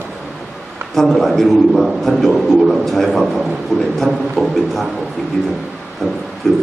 ท่านหลายไม่รู้หรือว่า ท่านยอมตัวรับใช้ฟังคำของผู้ใดท่านตกเป็นทาสของสิ่งที่ท่านท่านเชื่อ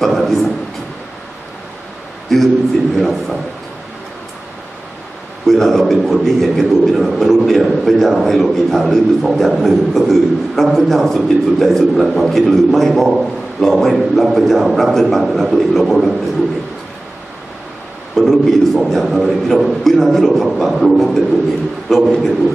ประการที่สาม ยื่นสิ่งให้เราฟังเวลาเราเป็นคนที่เห็นแก่ตัวพี่น้องมนุษย์เนี่ยพระเจ้าให้เรามีทางเลือกอยู่สองอย่างหนึ่งก็คือ รับพระเจ้าสุดจิตสุดใจสุดพลังความคิดหรือไม่ก็เราไม่รับพระเจ้ารับเพื่อนบ้านรับตัวเองเราก็รับแต่ตัวเองมนุษย์มีอยู่สองอย่างเท่านั้นพี่น้องเวลาที่เราทำบาปเรารับแต่ตัวเองเราเห็นแก่ตัว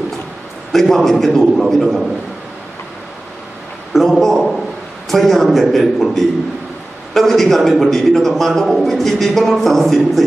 ในความเห็นแก่ตัวของเราพี่น้องครับเราก็พยายามอยากเป็นคนดี แล้ววิธีการเป็นคนดีพี่น้องครับมาก็บอกวิธีดีก็รักษาศีลสิ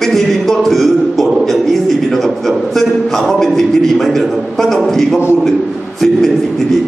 วิธีดีก็ถือกฎอย่างนี้สิพี่น้องครับครับซึ่งถามว่าเป็นสิ่งที่ดีไหมพี่น้องครับพระคัมภีร์ก็พูดถึงศีลเป็นสิ่งที่ดี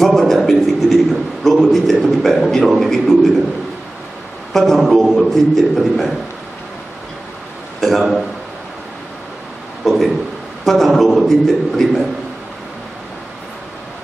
พระบัญญัติเป็นสิ่งที่ดีครับโลกบทที่เจ็ดข้อที่แปดของพี่น้องในวิดูด้วยกันพระธรรมโลมบทที่เจ็ดข้อที่แปดนะครับโอเคพระธรรมโลมบทที่เจ็ดข้อที่แปด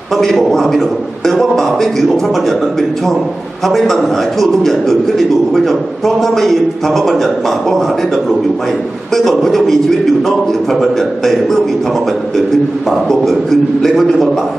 พระมีบอกว่าพี่น้องแต่ว่าบาปได้ถือองค์พระบัญญัตินั้นเป็นช่องทำให้ตัณหาชั่วทุกอย่างเกิดขึ้นในตัวของพระเจ้าเพราะถ้าไม่ทำพระบัญญัติบาปก็หาได้ดำรงอยู่ไม่เมื่อก่อนพระเจ้ามีชีวิตอยู่นอกเหนือพระบัญญัติแต่เมื่อมีธรรมบัญญัติเกิดขึ้นบาปก็เกิดขึ้นเล็กพระเจ้าก็ตาย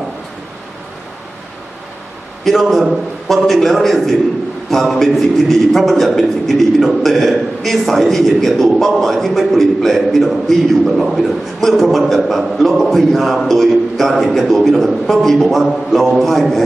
พี่น้องครับความจริงแล้วเนี่ยศีล ทำเป็นสิ่งที่ดี พระบัญญัติเป็นสิ่งที่ดีพี่น้องแต่นิสัยที่เห็นแก่ตัวเป้าหมายที่ไม่เปลี่ยนแปลงพี่น้องที่อยู่กับเราพี่น้องเมื่อพระบัญญัติมาเราก็พยายามโดยการเห็นแก่ตัวพี่น้องพระพีบอกว่าเราพ่ายแพ้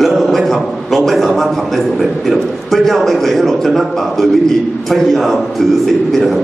แล้วเราไม่ทำเราไม่สามารถทำได้สำเร็จพี่น้องพระเจ้าไม่เคยให้เราชนะบาปโดยวิธีพยายามถือศีลพี่น้อง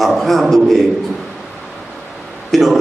อับห้ามตัวเองพี่น้อง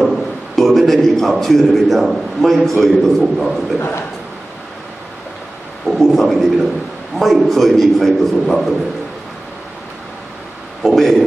โดยไม่ได้มีความเชื่อในพระเจ้าไม่เคยประสบความสำเร็จ ผมพูดความจริงพี่น้องไม่เคยมีใครประสบความสำเร็จผมเอง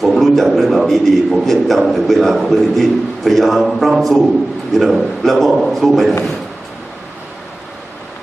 ผมรู้จักเรื่องเหล่านี้ดี ผมยังจำถึงเวลาของตัวเองที่พยายามร่ำสู้พี่น้องแล้วก็สู้ไม่ได้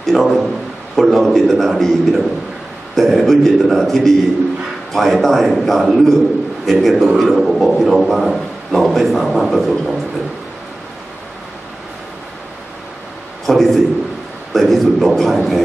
พี่น้องคนเราเจตนาดีพี่น้องแต่ด้วยเจตนาที่ดี ภายใต้การเลือกเห็นแก่ตัวพี่น้องผมบอกพี่น้องว่า เราไม่สามารถประสบความสำเร็จข้อที่สี่ ในที่สุดเราพ่ายแพ้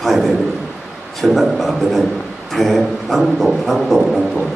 พ่ายแพ้ชนะบาปไม่ได้แพ้ทั้งตกทั้งตกทั้งตก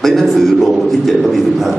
ในหนังสือโรมบทที่เจ็ดข้อที่สิบห้า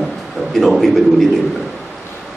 พี่น้องรีบไปดูนิดหนึ่งนะ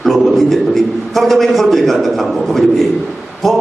โรมบทที่เจ็ดข้อที่ข้าพเจ้าไม่เข้าใจการกระทำของข้าพเจ้าเอง เพราะ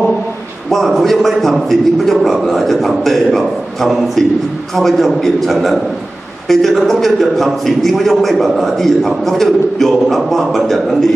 ว่าข้าพเจ้าไม่ทำสิ่งที่ข้าพเจ้าปรารถนาจะทำแต่กลับทำสิ่งที่ข้าพเจ้าเกลียดชังนั้น เหตุฉะนั้นข้าพเจ้าจะทำสิ่งที่ข้าพเจ้าไม่ปรารถนาที่จะทำข้าพเจ้ายอมรับว่าบัญญัตินั้นดี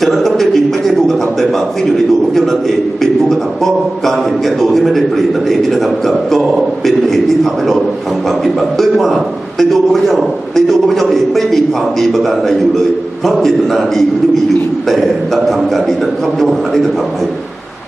ฉะนั้นข้าพเจ้าจริงไม่ใช่ผู้กระทำแต่บาปที่อยู่ในตัวข้าพเจ้านั้นเอง เป็นผู้กระทำเพราะการเห็นแก่ตัวที่ไม่ได้เปลี่ยนนั่นเองที่นะครับกับก็เป็นเหตุที่ทำให้เราทำความผิดบาปด้วยว่าในตัวข้าพเจ้า ในตัวข้าพเจ้าเองไม่มีความดีประการใดอยู่เลย เพราะเจตนาดีข้าพเจ้ามีอยู่ แต่การทำการดีนั้นข้าพเจ้าหาได้กระทำไป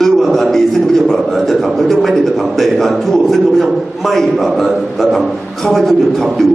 ด้วยว่าการดีซึ่งข้าพเจ้าปรารถนาจะทำข้าพเจ้าไม่ได้กระทำแต่การชั่วซึ่งข้าพเจ้าไม่ปรารถนากระทำข้าพเจ้ายังทำอยู่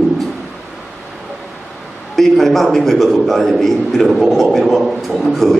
มีใครบ้างไม่เคยประสบการณ์อย่างนี้พี่น้องผมบอกพี่น้องว่าผมเคย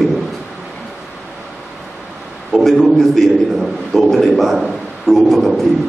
ผมเป็นลูกคริสเตียนนี่นะครับโตขึ้นในบ้าน รู้พระคัมภีร์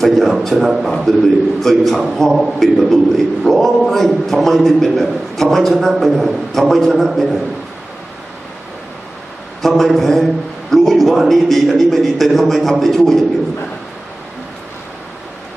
พยายามชนะบาปด้วยตัวเองเคยขังห้องปิดประตูตัวเองร้องไห้ทำไมถึงเป็นแบบทำไมชนะไม่ได้ทำไมชนะไม่ได้ทำไมแพ้ ว่าอันนี้ดี อันนี้ไม่ดีแต่ทำไมทำแต่ชั่วอย่างเดียว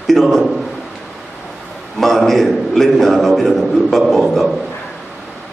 พี่น้องมาเนี่ยเล่นงานเราพี่นะครับประกอบกับ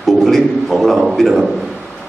บุคลิกของเราพี่นะครับ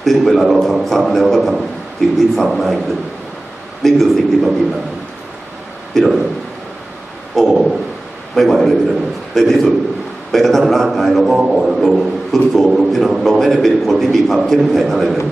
ซึ่งเวลาเราทำซ้ำแล้วก็ทำสิ่งที่ซ้ำง่ายขึ้นนี่คือสิ่งที่เรามีมาพี่น้องโอ้ไม่ไหวเลยพี่น้องในที่สุดแม้กระทั่งร่างกายเราก็อ่อนลงทุดโทรมลงพี่น้องเราไม่ได้เป็นคนที่มีความเข้มแข็งอะไรเลย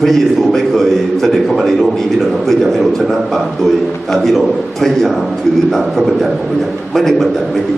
พระเยซูไม่เคยเสด็จเข้ามาในโลกนี้พี่น้องเพื่อจะให้เราชนะบาปโดย การที่เราพยายามถือตามพระบัญญัติของพระเจ้าไม่ได้บัญญัติไม่ดี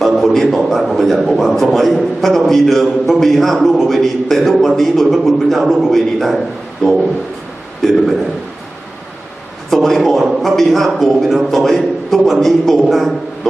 บางคนนี่ต่อต้านพระบัญญัติบอกว่าสมัยพระคัมภีร์เดิมพระมีห้ามลูกประเวณี แต่ทุกวันนี้โดยพระคุณพระเจ้าลูกประเวณีได้โนเดินไปไม่ได้สมัยก่อนพระมีห้ามโกงพี่น้องสมัยทุกวันนี้โกงได้โน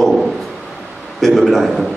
เป็นไปไม่ได้ครับ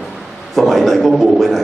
สมัยไหนก็โกงไม่ได้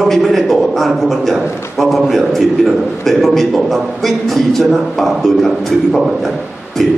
ระบิดไม่ได้ต่อต้านพระบัญญัติว่าพระบัญญัติผิดที่นั่นแต่พระบิดต่อต้านวิธีชนะบาปโดยการถือพระบัญญัติผิด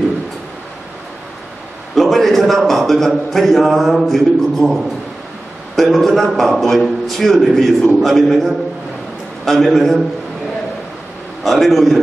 เราไม่ได้ชนะบาปโดยการพยายามถือเป็นข้อๆแต่เราชนะบาปโดยเชื่อในพระเยซูอาเมนไหมครับอาเมนไหมครับอาเลลูยา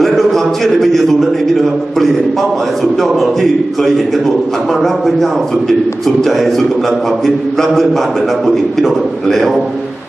และด้วยความเชื่อในพระเยซูนั่นเองพี่น้องครับเปลี่ยนเป้าหมายสุดยอดของที่เคยเห็นกันตัวหันมารักพระเจ้าสุดจิตสุดใจสุดกำลังความคิดรักเพื่อนบ้านเหมือนรักตัวเองพี่น้องแล้ว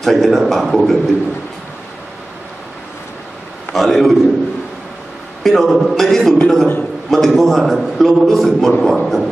ชัยชนะบาปก็เกิดขึ้นอาเลลูยาพี่น้องในที่สุดพี่น้องครับมาถึงข้อห้านะเรารู้สึกหมดหวังครับ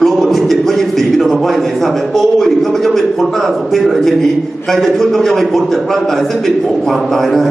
โลกบทที่เจ็ดข้อยี่สิบสี่พี่น้องคำว่ายังไงทราบไหมโอ้ยข้าพเจ้าเป็นคนหน้าสมเพชอะไรเช่นนี้ ใครจะช่วยข้าพเจ้าให้พ้นจากร่างกายซึ่งเป็นของความตายได้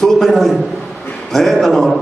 สู้ไม่ได้แพ้ตลอด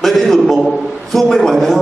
ในที่สุดบอกสู้ไม่ไหวแล้ว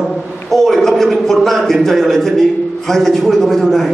โอ้ยเขาจะเป็นคนน้าเขียนใจอะไรเช่นนี้ ใครจะช่วยก็ไม่เท่าได้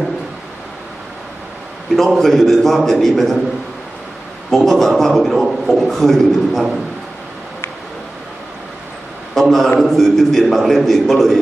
พี่น้องเคยอยู่ในสภาพอย่างนี้ไหมครับ ผมก็สารภาพกับพี่น้องผมเคยอยู่ในสภาพตำราหนังสือคริสเตียนบางเล่มเองก็เลย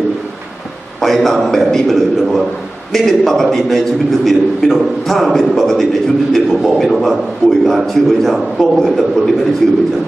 ไปตามแบบนี้ไปเลยนะครับ นี่เป็นปกติในชีวิตคริสเตียนพี่น้องถ้าเป็นปกติในชีวิตคริสเตียนผมบอกพี่น้องว่าป่วยการเชื่อพระเจ้า ก็เหมือนกับคนที่ไม่ได้เชื่อพระเจ้า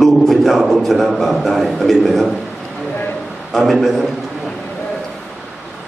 ลูกพระเจ้าต้องชนะบาปได้อาเมนไหมครับอาเมนไหมครับ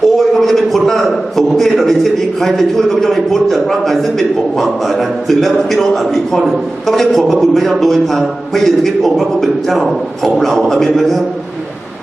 โอ้ยเขาจะเป็นคนหน้าสมเพศอะไรเช่นนี้ใครจะช่วยเขาจะให้พ้นจากร่างกายซึ่งเป็นของความตายได้ถึงแล้วพี่น้องอ่านอีกข้อหนึ่งเขาจะขอบพระคุณพระเจ้าโดยทางพระเยซูคริสต์องค์พระผู้เป็นเจ้าของเราอาเมนไหมครับ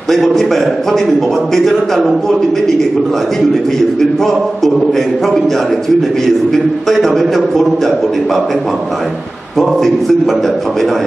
ในบทที่แปดข้อที่หนึ่งบอกว่าเหตุฉะนั้นการลงโทษจึงไม่มีแก่คนทั้งหลายที่อยู่ในพระเยซูคริสต์เพราะตัวผมเองพระวิญญาณแห่งชีวิตในพระเยซูคริสต์ได้ทำให้เจ้าพ้นจากกฎแห่งบาปและความตาย เพราะสิ่งซึ่งบัญญัติทำไม่ได้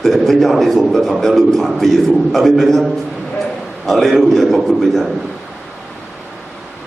แต่พระเจ้าได้ทรงกระทำแล้วโดยผ่านพระเยซูอาเมนไหมครับอาเลลูยาขอบคุณพระเจ้า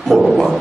หมดหวัง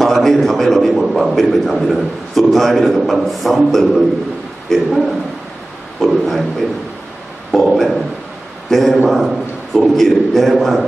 มาเนี่ยทำให้เราได้หมดหวังเป็นประจำเลยสุดท้ายนี่นะครับมันซ้ำเติมเราอีกเห็นไหมคนสุดท้ายเป็นบอกแล้วแย่มาก สมเกียรติแย่มาก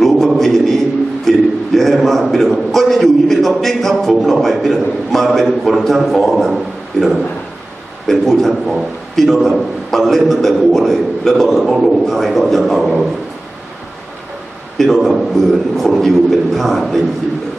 รู้ความผิดอย่างนี้ผิดแย่มากพี่น้องก็จะอยู่อย่างนี้เป็นต้องดิ้งทับผมเราไปพี่น้องมาเป็นคนช่างฟ้องนะพี่น้องเป็นผู้ชักของพี่น้องครับมันเล่นตั้งแต่หัวเลย แล้วตอนหลังก็ลงท้ายก็ยังเอาเราพี่น้องครับเหมือนคนยิวเป็นทาสในอียิปต์เลย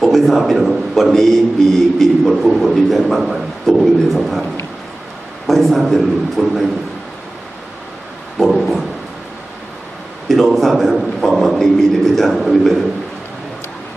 ผมไม่ทราบพี่น้องวันนี้มีกี่คนผู้คนที่แย่มากมายตกอยู่ในสภาพ ไม่ทราบจะหลุดพ้นได้ยังไงหมดหวัง พี่น้องทราบไหมครับความหวังนี้มีในพระเจ้าอามินไหมครับ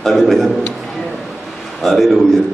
อามินไหมครับอาเลลูยา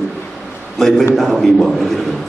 ในพระเจ้ามีหวังนะพี่น้อง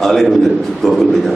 อาเลลูยาตัวคุณพระเจ้า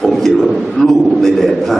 ผมเขียนว่าลูกในแดนท่า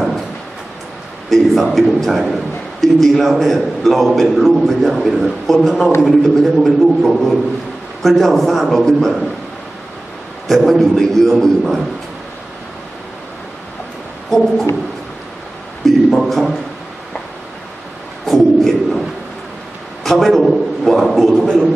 นี่สับที่ผมใช้นะจริงๆแล้วเนี่ย เราเป็นลูกพระเจ้าเป็นอะไรคนข้างนอกที่ไม่รู้จักพระเจ้าก็เป็นลูกเราด้วยพระเจ้าสร้างเราขึ้นมา แต่ว่าอยู่ในเงื้อมือมาควบคุม คับขู่เข็นเราทำให้เราหวาดกลัวทำให้เรา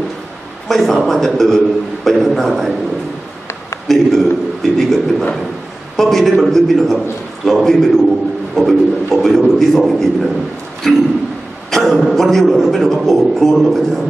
ไม่สามารถจะเดินไปข้างหน้าได้เลยนี่คือสิ่งที่เกิดขึ้นมาเพราะพีได้บันทึกพี่นะครับ เราพี่ไปดูออกไปดูออกไปยกบทที่สองอีกทีนะวันเดียวเหรอไม่ต้องกับโอ้โครนพระเจ้า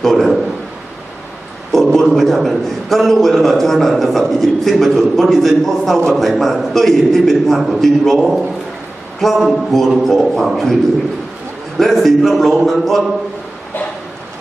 โทษนะ ตนบนพระเจ้าเป็นก็ลูกเวลาชาตินานกษัตริย์อียิปต์สิ้นประชนคนอิสราเอลก็เศร้ากันไหมากด้วยเหตุที่เป็นทาสของจึงร้องคล่ำครวญขอความช่วยเหลือและเสียงร่ำร้องนั้นก็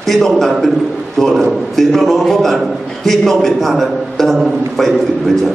ที่ต้องการเป็นโทษนะเสียงร่ำร้องเพราะการที่ต้องเป็นทาสนั้นดังไปถึงพระเจ้า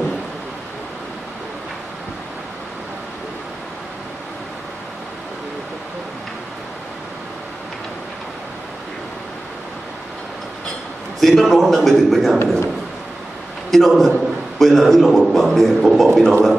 สียงน้ำร้อนดังไปถึงพระเจ้าไปแล้วพี่น้องครับเวลาที่เราหมดหวังเนี่ยผมบอกพี่น้องว่า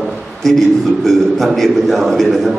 ที่ดีที่สุดคือท่านเรียกพระเจ้าเป็นอะไรครับ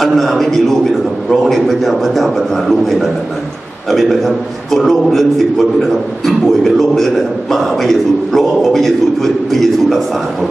อันนาไม่มีลูกพี่น้องครับร้องเรียกพระเจ้าพระเจ้าประทานลูกให้นานนานอาเมนไหมครับ คนโรคเรื้อนสิบคนพี่นะครับป่วยเป็นโรคเรื้อนนะครับมาหาพระเยซูร้องขอพระเยซูช่วยพระเยซูรักษาเขา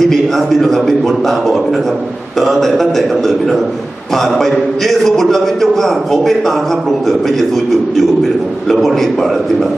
ที่มีอาสบินนะครับเป็นคนตาบอดพี่นะครับตั้งแต่ตั้งแต่กำเนิดพี่นะครับผ่านไปเยซูบุตรดาวิดเจ้าข้าขอเมตตาครับลงเถิดพระเยซูหยุดอยู่พี่นะครับแล้วก็เรียกบารักที่มา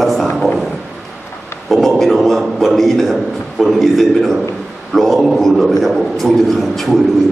รักษาเขาผมบอกพี่น้องว่าวันนี้นะครับคนอิสราเอลพี่นะครับร้องคุณพระเจ้าบอกช่วยจะข้าช่วยด้วย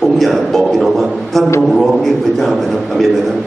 ผมอยากบอกพี่น้องว่า ท่านต้องร้องเรียกพระเจ้านะครับอเมนไหมครับ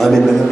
อเมนไหมครับ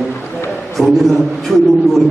ผมจะข้าช่วยลูกด้วย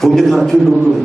ผมจะขาช่วยลูกด้วย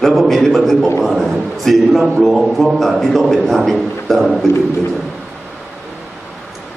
แล้วก็มีในบันทึกบอกว่าอะไรเสียงร่ำร้องเพราะการที่ต้องเป็นทาสนี้ดังไปถึงพระเจ้า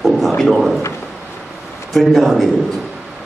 ผมถามพี่น้องหน่อยพระเจ้าเนี่ย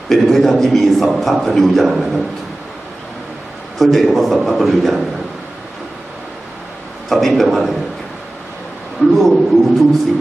เป็นพระเจ้าที่มีสัมผัสพันยุญาณนะครับเข้าใจคำว่าสัมผัสพันยุญาณนะครับคำนี้แปลว่าอะไรโลกรู้ทุกสิ่ง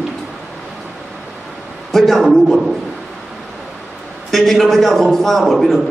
พระเจ้ารู้หมดจริงๆแล้วพระเจ้าทรงทราบหมดพี่น้อง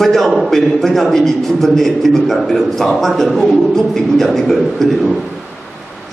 พระเจ้าเป็นพระเจ้าที่มีทิพเนตรที่ประการเป็นสามารถจะรู้รู้ทุกสิ่งทุกอย่างที่เกิดขึ้นในโลก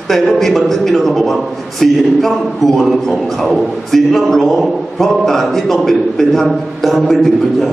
แต่ว่ามีบันทึกพี่น้องเขาบอกว่า เสียงร่ำควญของเขาเสียงร่ำร้อง เพราะการที่ต้องเป็นเป็นท่านดังไปถึงพระเจ้า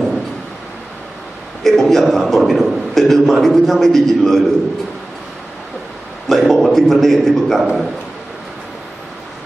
เอ๊ะผมอยากถามก่อนพี่น้องแต่เดิมมาที่พระเจ้าไม่ได้ยินเลยเลยไหนบอกว่าทิพเนตรที่ประการ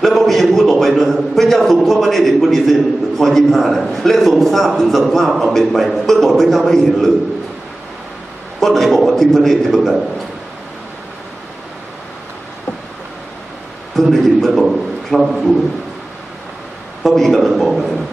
แล้วพระพียังพูดต่อไปด้วยพระเจ้าทรงทอดพระเนตรเห็นคนอิสราเอลข้อยี่ห้านะและทรงทราบถึงสภาพความเป็นไปเมื่อก่อนพระเจ้าไม่เห็นเลยก็ไหนบอกว่าทิพเนตรที่ประการเพิ่งได้ยินเมื่อตอนคร่ำครวญพระบีกำลังบอกอะไรนะ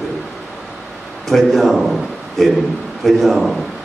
พระเจ้าเห็นพระเจ้า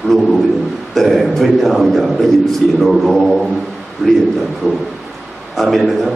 รู้รู้แต่พระเจ้าอยากได้ยินเสียงเราร้องเรียกจากพระองค์อาเมนไหมครับ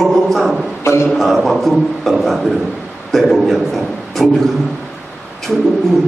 พระองค์ทราบปัญหาความทุกข์ต่างๆด้วยแต่พระอยากทราบพระองค์จะช่วยลูกด้วย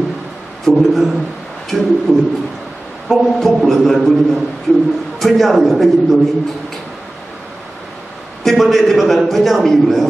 พระองค์จะช่วยลูกด้วยพระองทุกข์เหลือเกินพระองค์ช่วยพระเจ้าอยากได้ยินตัวนี้ ที่ประเด็นที่ประกันพระเจ้ามีอยู่แล้ว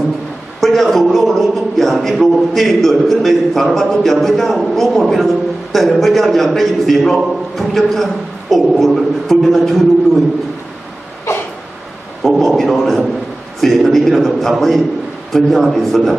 พระเจ้าทรงรู้รู้ทุกอย่างที่รู้ที่เกิดขึ้นในสารพัดทุกอย่างพระเจ้ารู้หมดไปเลยแต่พระเจ้าอยากได้ยินเสียงร้องพระเจ้าข้าโอ้โหพระเจ้าช่วยลูกด้วยผมบอกพี่น้องนะครับ เสียงอันนี้พี่น้องทำให้พระเจ้าเนี่ยสนับ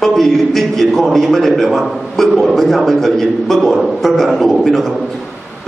พระพีที่เขียนข้อนี้ไม่ได้แปลว่าเมื่อก่อนพระเจ้าไม่เคยยินเมื่อก่อนพระการหลวงพี่น้องครับ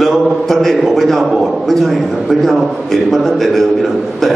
แล้วพระเนตรของพระเจ้าบอดไม่ใช่ครับพระเจ้าเห็นมาตั้งแต่เดิมนี่นะแต่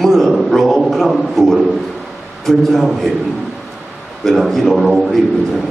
เมื่อร้องคร่ำครวญพระเจ้าเห็น เวลาที่เราร้องเรียกพระเจ้า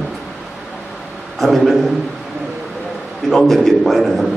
อาเมนไหมครับพี่น้องอย่าเก็บไว้นะครับ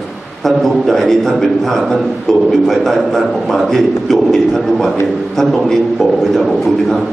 ท่านทุกข์ใจนี้ท่านเป็นท่าท่านตกอยู่ภายใต้อำนาจของมาที่โยมติท่านทุกวันนี้ท่านตรงนี้บอกพระเจ้าบอกทุกท่าน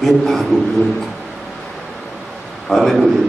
เมตตาลูกด้วยฮาเลลูยา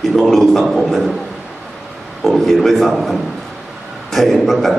พี่น้องดูสังผมนะผมเขียนไว้สามคำแทนประกัน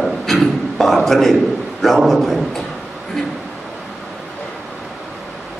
ปาดพระเนตรเร้าพระไทย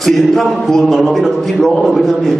เสียงร่ำควญของเราพี่น้องที่ร้องเราไปทั้งนี้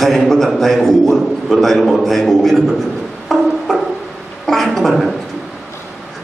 แทงประกันแทงหูคนไทยเราบอกแทงหูพี่น้องปั๊บปั๊บปาดมานะ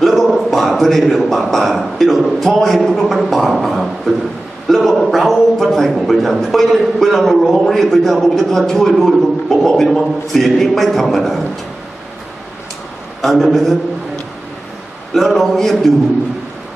แล้วก็ปาดพระเนตรเรียกว่าปาดตาพี่น้องพอเห็นปุ๊บมันปาดตาพระเจ้าแล้วก็เร้าพระไทยของพระเจ้าไปเลยเวลาเราร้องเรียกพระเจ้าผมจะข้าช่วยด้วยผมบอกพี่น้องเสียงนี้ไม่ธรรมดาอ่านได้ไหมครับแล้วเราเงียบอยู่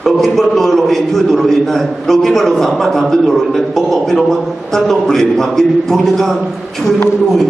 เราคิดว่าตัวเราเองช่วยตัวเราเองได้ เราคิดว่าเราสามารถทำด้วยตัวเราเองได้ผมบอกพี่น้องว่าท่านต้องเปลี่ยนความคิดพระเจ้าช่วยลูกด้วย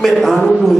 เมตตาลูกด้วย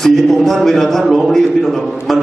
เสียงของท่านเวลาท่านร้องเรียกพี่น้องครับมัน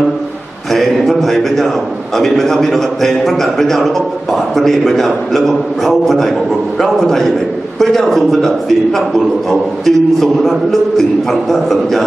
แทงพระไทยพระเจ้าอามินไหมครับพี่น้องครับแทงพระกันพระเจ้าแล้วก็บาดพระเนตรพระเจ้า แล้วก็เราพระไทยของเราเราพระไทยยังไงพระเจ้าทรงสดับเสียงพระบุญของเขา จึงทรงระลึกถึงพันธสัญญา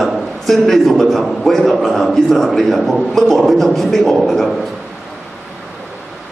ซึ่งได้ทรงกระทำไว้กับอับราฮัมอิสราเอลยาโคเมื่อก่อนพระเจ้าคิดไม่ออกนะครับ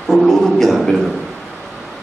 เรารู้ทุกอย่างไปเลย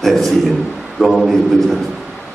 แต่เสียงร้องเรียนพระเจ้า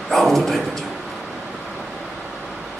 เราพระทัยพระเจ้า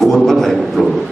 กวนพระทัยของพระองค์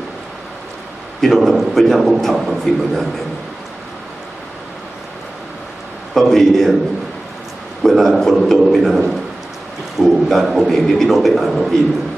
พี่น้องครับพระเจ้าต้องทำบางสิ่งบางอย่างแน่พระปีเนี่ยเวลาคนจนไปนะครับถูกการข่มเหงที่พี่น้องไปอ่านพระปีนะ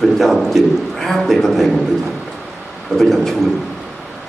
พระเจ้าเจ็บแรบในพระทัยของพระเจ้าแล้วพระเจ้าช่วย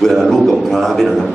เวลาลูกกำพร้าไปนะครับ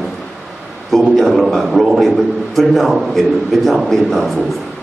ทุกอย่างลำบากร้องเรียนพระเจ้าเห็นพระเจ้าเมตตาสงสาร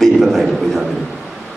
นี่พระทัยของพระเจ้าเป็น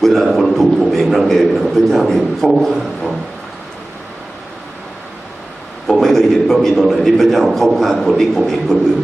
เวลาคนถูกผมเองรังแกพระเจ้าเองเข้าข้างเขาผมไม่เคยเห็นพระมีตอนไหนที่พระเจ้าเข้าข้างคนที่ผมเห็นคนอื่น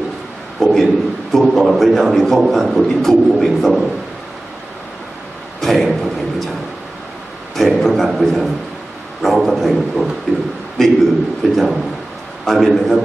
ผมเห็นทุกตอนพระเจ้านี่เข้าข้างคนที่ถูกผมเองเสมอแทงพระทัยพระเจ้าแทงพระกันพระเจ้าเราพระทัยของพระนี่คือพระเจ้าอาเมนนะครับ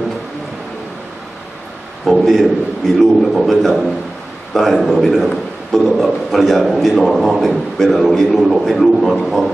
ผมเนี่ยมีลูกแล้วผมก็จำได้เมื่อไม่ได้ เมื่อกับภรรยาผมที่นอนห้องหนึ่งเวลาเราเลี้ยงลูกเราให้ลูกนอนอีกห้อง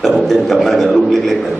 แล้วผมยังจำได้กับลูกเล็กๆนั่น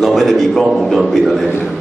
เราไม่ได้มีกล้องวงจรปิดอะไรที่นั่น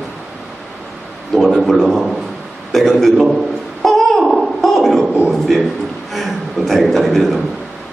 นอนกันบนละห้องแต่กลางคืนก็พ่อพ่อไปดูโอ้เสียงมันแทงใจไปเลยครับ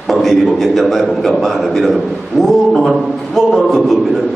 บางทีนี่ผมยังจำได้ผมกลับบ้านนะพี่นะครับง่วงนอนง่วงนอนสุดๆไปเลย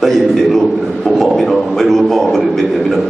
ได้ยินเสียงลูกนะผมบอกพี่น้องไม่รู้พ่อคนอื่นเป็นไงพี่น้อง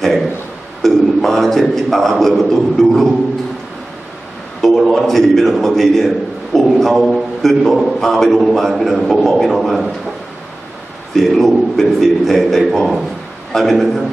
แหก มาเช็ดขี้ตาเปิดประตูดูลูกตัวร้อนฉี่พี่น้องบางทีเนี่ยอุ้มเขาขึ้นรถพาไปโรงพยาบาลพี่น้องผมบอกพี่น้องว่าเสียงลูกเป็นเสียงแทงใจพ่ออาเป็นไหมครับ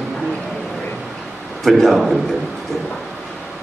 พระเจ้าเป็นแทง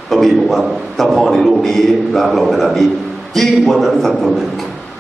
ก็มีบอกว่า ถ้าพ่อในโลกนี้รักเราขนาดนี้ ยิ่งกว่านั้นสักเท่านั้น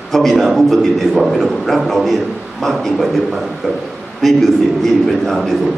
เขามีนาผู้สถิตในสวรรค์พี่น้องรักเราเนี่ยมากยิ่งกว่าเยอะมากครับ นี่คือเสิ่งที่พระเจ้าได้ทรง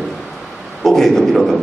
โอเคครับพี่น้องครับ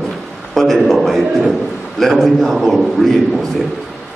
ประเด็นต่อไปพี่หน้องแล้วพระเจ้าก็เรียกโมเสส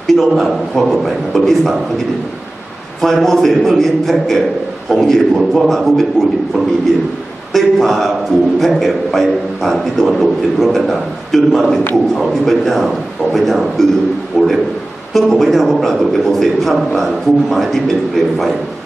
พี่น้องอ่านข้อต่อไปบทที่สามข้อที่หนึ่งฝ่ายโมเสสเมื่อเลี้ยงแพะแกะของเยโทนพ่อตาผู้เป็นปุโรหิตคนมีเดียนได้พาฝูงแพะแกะไปทางที่ตะวันตกเฉียงรักันดารจนมาถึงภูเขาที่พระเจ้าของพระเจ้าคือโอเลฟต้นของพระเจ้าก็ปรากฏแก่โมเสสท่ามกลางพุ่มไม้ที่เป็นเปลวไฟ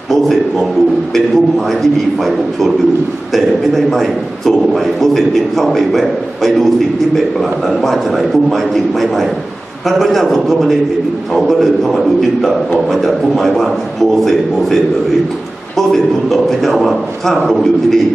โมเสสมองดูเป็นพุ่มไม้ที่มีไฟลุกโชนอยู่ แต่ไม่ได้ไหม้โทรมไปโมเสสจึงเข้าไปแวะ ไปดูสิ่งที่แปลกประหลาดนั้นว่าไฉนพุ่มไม้จึงไม่ไหม้ท่านพระเจ้าทรงทอดพระเนตรเห็น เขาก็เดินเข้ามาดูจึงตรัสออกมาจากพุ่มไม้ว่าโมเสสโมเสสเอ๋ยโมเสสทูลตอบพระเจ้าว่าข้าพระองค์อยู่ที่นี่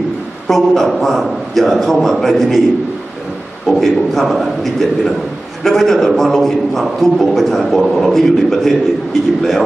พระองค์ตรัสว่าอย่าเข้ามาใกล้ที่นี่โอเคผมข้ามมาอ่านที่เจ็ดนี่แหละและพระเจ้าตรัสว่าเราเห็นความทุกข์ของประชากรของเราที่อยู่ในประเทศอียิปต์แล้ว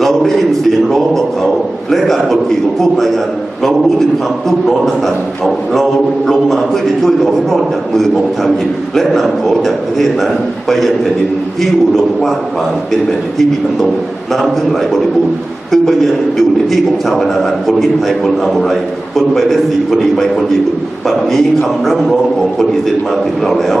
เราได้ยินเสียงร้องของเขา และการกดขี่ของพวกนายันเรารู้ถึงความทุกข์ร้อนต่างๆของเขาเราลงมาเพื่อจะช่วยเขาให้รอดจากมือของชาวยิปต์และนำเขาจากประเทศนั้น ไปยังแผ่นดินที่อุดมกว้างขวางเป็นแผ่นดินที่มีน้ำนมน้ำพึ่งไหลบริบูรณ์ คือไปยังอยู่ในที่ของชาวคณาอันคนอินไทยคนอาโมไร คนไปได้สีคนอีไปคนญี่ปุ่นปัจจุนี้คำร่ำร้องของคนอิสเอลมาถึงเราแล้ว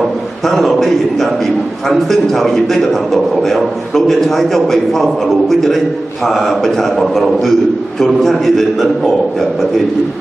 ทั้งเราได้เห็นการบีบคั้นซึ่งชาวอียิปต์ได้กระทำต่อเขาแล้ว เราจะใช้เจ้าไปเฝ้าฟาโรห์เพื่อจะได้พาประชากรของเราคือ ชนชาติอิสเอลนั้นออกจากประเทศอียิปต์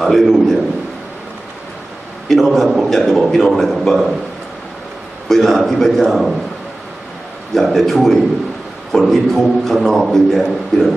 อาเลลูยาพี่น้องครับผมอยากจะบอกพี่น้องนะครับว่า เวลาที่พระเจ้า อยากจะช่วย คนที่ทุกข์ข้างนอกเยอะแยะที่เรา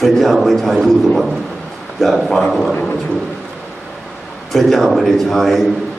พระเจ้าไม่ใช้ทูตสวรรค์จากฟ้าสวรรค์มาช่วยพระเจ้าไม่ได้ใช้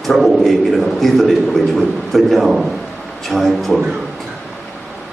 พระองค์เองนะครับที่เสด็จไปช่วย พระเจ้าใช้คน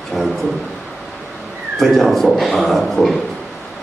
ใช้คน พระเจ้าส่งหาคน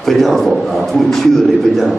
พระเจ้าส่งหาผู้เชื่อในพระเจ้า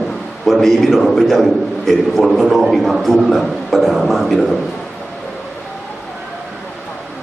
วันนี้พี่น้องครับพระเจ้าเห็นคนข้างนอกมีความทุกข์หนักปัญหามากพี่น้องครับ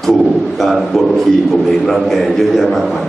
ถู การกดขี่ข่มเหงรังแกเยอะแยะมากมาย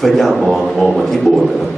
พระเจ้ามองมองมาที่โบสถ์นะครับ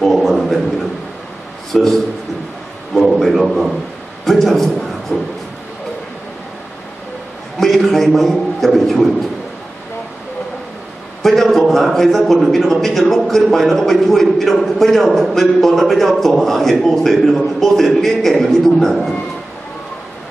มองมาแต่พี่น้อง search มองไปรอบๆพระเจ้าทรงหาคนมีใครไหมจะไปช่วย พระเจ้าทรงหาใครสักคนหนึ่งพี่น้องที่จะลุกขึ้นไปแล้วก็ไปช่วยพี่น้องพระเจ้าในตอนนั้นพระเจ้าทรงหาเห็นโมเสสพี่น้องครับโมเสสเลี้ยงแกะอยู่ที่ทุ่งนา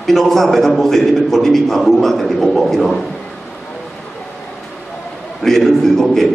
พี่น้องทราบไหมครับโมเสสนี่เป็นคนที่มีความรู้มากอย่างที่ผมบอกพี่น้อง เรียนหนังสือก็เก่ง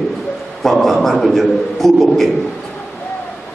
ความสามารถก็เยอะพูดก็เก่ง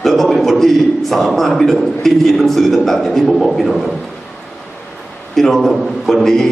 แล้วก็เป็นคนที่สามารถพี่น้องที่เขียนหนังสือต่าง ๆ อย่างที่ผมบอกพี่น้องครับพี่น้องครับวันนี้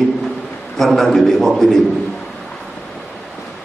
ท่านนั่งอยู่ในห้องที่นี่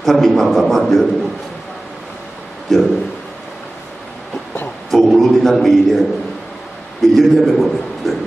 ท่านมีความสามารถเยอะ เยอะฟูงรู้ที่ท่านมีเนี่ยมีเยอะแยะไปหมดเลย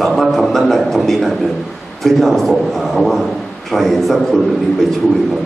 สามารถทำนั่นได้ทำนี้ได้เลยพระเจ้าส่งหาว่า ใครสักคนหนึ่งนี้ไปช่วยครับ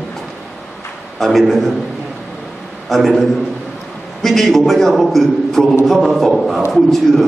อาเมนไหมครับอาเมนไหมครับวิธีของพระเจ้าก็คือพระองค์เข้ามาส่งหาผู้เชื่อ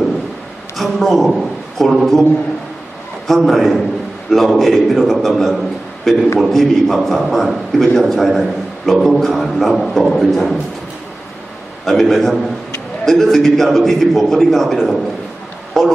ข้างนอกคนทุกข์ข้างในเราเองที่เรากำลังเป็นคนที่มีความสามารถที่พระเจ้าใช้ได้เราต้องขานรับต่อพระเจ้าอาเมนไหมครับในหนังสือกิจการบทที่ 16ข้อที่9พี่นะครับ เปาโล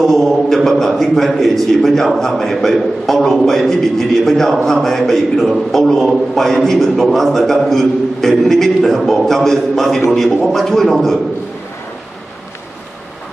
จะประกาศที่แคว้นเอเชียพระเจ้าห้ามไม่ให้ไปเปาโลไปที่บิธีเนียพระเจ้าห้ามไม่ให้ไปอีกพี่น้องเปาโลไปที่เมืองโตรอัสนะครับคือเห็นนิมิตนะครับบอกชาวมาซิโดเนียบอกว่ามาช่วยเราเถอะ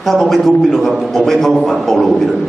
ถ้าผมไม่ทุกข์พี่น้องครับผมไม่เข้าฝันเปาโลพี่น้อง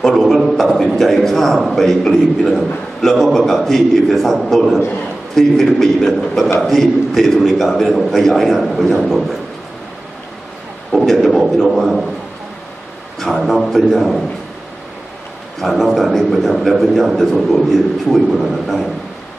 เปาโลก็ตัดสินใจข้ามไปกรีกพี่นะครับแล้วก็ประกาศที่เอเฟซัสต้นนะครับที่ฟิลิปปีนะครับประกาศที่เธสะโลนิกาพี่นะครับขยายงานพระเจ้าต่อไปผมอยากจะบอกพี่น้องว่า ขานรับพระเจ้า ขานรับการเลี้ยงพระเจ้าแล้วพระเจ้าจะทรงโปรดที่จะช่วยคนเหล่านั้นได้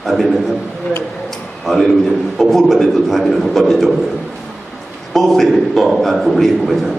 อาเมนไหมครับฮาเลลูยาผมพูดประเด็นสุดท้ายนี่นะครับก่อนจะจบนะครับโมเสสตอบการผมเรียกของพระเจ้า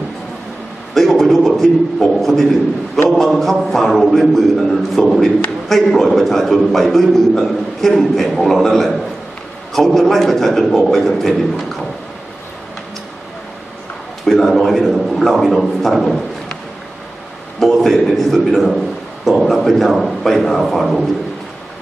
ในอพยพบทที่หกข้อที่หนึ่งเราบังคับฟาโรห์ด้วยมืออันทรงฤทธิ์ให้ปล่อยประชาชนไปด้วยมืออันเข้มแข็งของเรานั่นแหละ เขาจะไล่ประชาชนออกไปจากแผ่นดินของเขา เวลาน้อยพี่นะครับผมเล่าพี่น้องท่านบอก โมเสสในที่สุดพี่นะครับตอบรับพระเจ้าไปหาฟาโรห์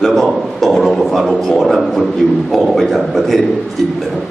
แล้วก็ต่อรองกับฟาโรห์ขอนำคนยิวออกไปจากประเทศอียิปต์นะครับ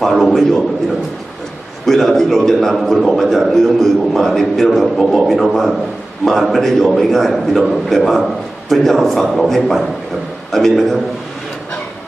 ฟาโรห์ไม่ยอมพี่น้องเวลาที่เราจะนำคนออกมาจากเนื้อมือของมารเนี่ยพี่น้องครับผมบอกพี่น้องว่ามารไม่ได้ยอมง่ายๆพี่น้องแต่ว่าพระเจ้าสั่งเราให้ไปนะครับอามินไหมครับ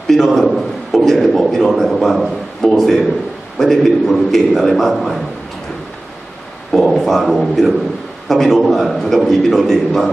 พี่น้องครับผมอยากจะบอกพี่น้องนะครับว่าโมเสสไม่ได้เป็นคนเก่งอะไรมากมายบอกฟาโรห์พี่น้อง ถ้าพี่น้องอ่านพระคัมภีร์พี่น้องจะเห็นว่า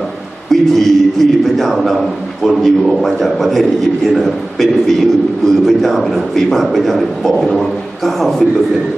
วิธีที่พระเจ้านำคนยิวออกมาจากประเทศอียิปต์เนี่ยนะครับเป็นฝีมือพระเจ้าพี่น้องฝีปากพระเจ้าเนี่ยผมบอกพี่น้องว่าเก้าสิบเปอร์เซ็นต์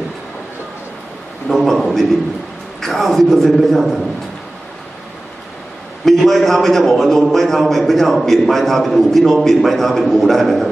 น้องฟังผมดีๆเก้าสิบเปอร์เซ็นต์พระเจ้าทำมีไม้เท้าพระเจ้าบอกว่าโดนไม้เท้าไปพระเจ้าเปลี่ยนไม้เท้าเป็นงูพี่น้องเปลี่ยนไม้เท้าเป็นงูได้ไหมครับ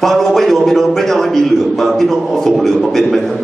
ฟาโรห์ไม่ยอมพี่น้องพระเจ้าให้มีเหลือมาพี่น้องเอาส่งเหลือมาเป็นไหมครับ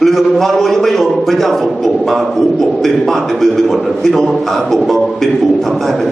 เหลือบฟาโรห์ยังไม่ยอมพระเจ้าส่งกบมาฝูงกบเต็มบ้านเต็มเมืองไปหมดพี่น้องหากบมาเป็นฝูงทำได้ไหม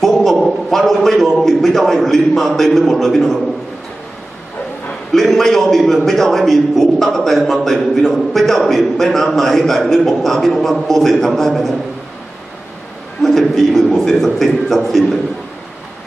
ฝูงกบฟาโรห์ไม่ยอมอีกพระเจ้าให้ลิ้นมาเต็มไปหมดเลยพี่น้องลิ้นไม่ยอมอีกเลยพระเจ้าให้มีฝูงตั๊กแตนมาเต็มพี่น้องพระเจ้าเปลี่ยนแม่น้ำนายให้กลายเป็นเรื่องผมถามพี่น้องว่าโมเสสทำได้ไหมครับไม่ใช่ฝีมือโมเสสสักสิ้นสักสิ้นเลย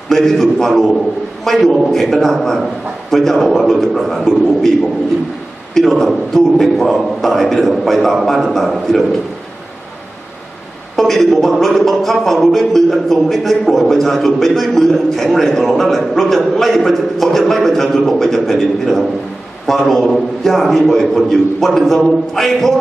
ในที่สุดฟาโรห์ไม่ยอมแข็งกระด้างมาก พระเจ้าบอกว่าเราจะประหารบุตรหัวปีของอียิปต์ พี่น้องครับทูตแห่งความตายพี่น้องครับไปตามบ้านต่างๆที่เราพระบิดาบอกว่าเราจะบังคับฟาโรห์ด้วยมืออันทรงฤทธิ์ให้ปล่อยประชาชนไปด้วยมืออันแข็งแรงของเรานั่นแหละเราจะไล่เขาจะไล่ประชาชนออกไปจากแผ่นดินพี่น้องครับฟาโรห์ยากที่ปล่อยคนอยู่วันหนึ่งฟาโรห์ไปพ้น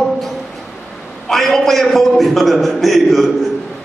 ไปออกไปพ้นพี่น้องครับนี่คือ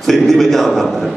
สิ่งที่พระเจ้าทำนะ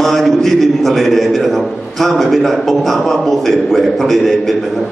มาอยู่ที่ดินทะเลแดงนี่นะครับ ข้ามไปไม่ได้ผมถามว่าโมเสสแหวกทะเลแดงเป็นไหมครับ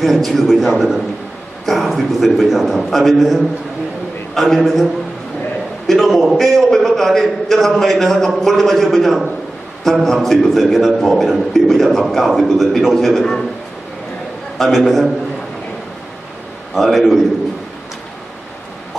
แค่ชื่อพระเจ้าเท่านั้นเก้าสิบเปอร์เซ็นต์พระเจ้าทำอาเมนไหมครับอาเมนไหมครับพี่น้องบอกเอ๊ะเอาไปประกาศนี่จะทำไงนะครับกับคนที่มาเชื่อพระเจ้าท่านทำสิบเปอร์เซ็นต์แค่นั้นพอไหมนะเดี๋ยวพระเจ้าทำเก้าสิบเปอร์เซ็นต์พี่น้องเชื่อไหมครับอาเมนไหมครับอะไรดู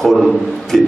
คนผิด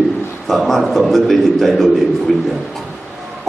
สามารถสำนึกในจิตใจโดยเองทุกวิญญาณ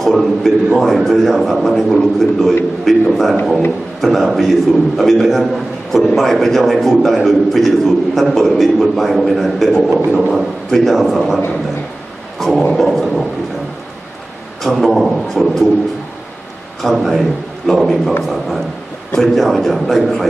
คนเป็นง่อยพระเจ้าสามารถให้คนลุกขึ้นโดยฤทธิ์อำนาจของพระนามพระเยซูอามินไหมครับคนใบ้พระเจ้าให้พูดได้โดยพระเยซูท่านเปิดลิ้นคนใบ้ก็ไม่ได้แต่ผมบอกพี่น้องว่าพระเจ้าสามารถทำได้ขอตอบสนองพี่ครับข้างนอกคนทุกข์ข้างในเรามีความสามารถ พระเจ้าอยากได้ใคร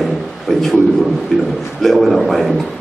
ไปช่วยคนพี่น้องแล้วเวลาไป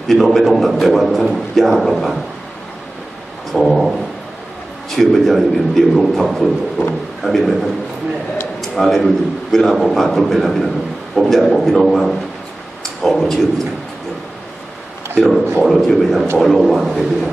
พี่น้องไม่ต้องหนักใจว่าท่านยากลำบากขอ เชื่อพระเจ้าอย่างเดียวเดี๋ยวลงทำฝนตกลงอาเมนไหมครับอาเลลูยาเวลาผมผ่านพ้นไปแล้วพี่น้องผมอยากบอกพี่น้องว่า ขอเราเชื่อพระเจ้าที่เราขอเราเชื่อพระเจ้าขอเราวางใจพระเจ้า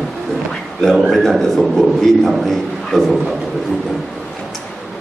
แล้วพระเจ้าจะส่งผลที่ทำให้ประสบความสำเร็จทุกอย่าง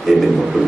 เอเมนขอบคุณ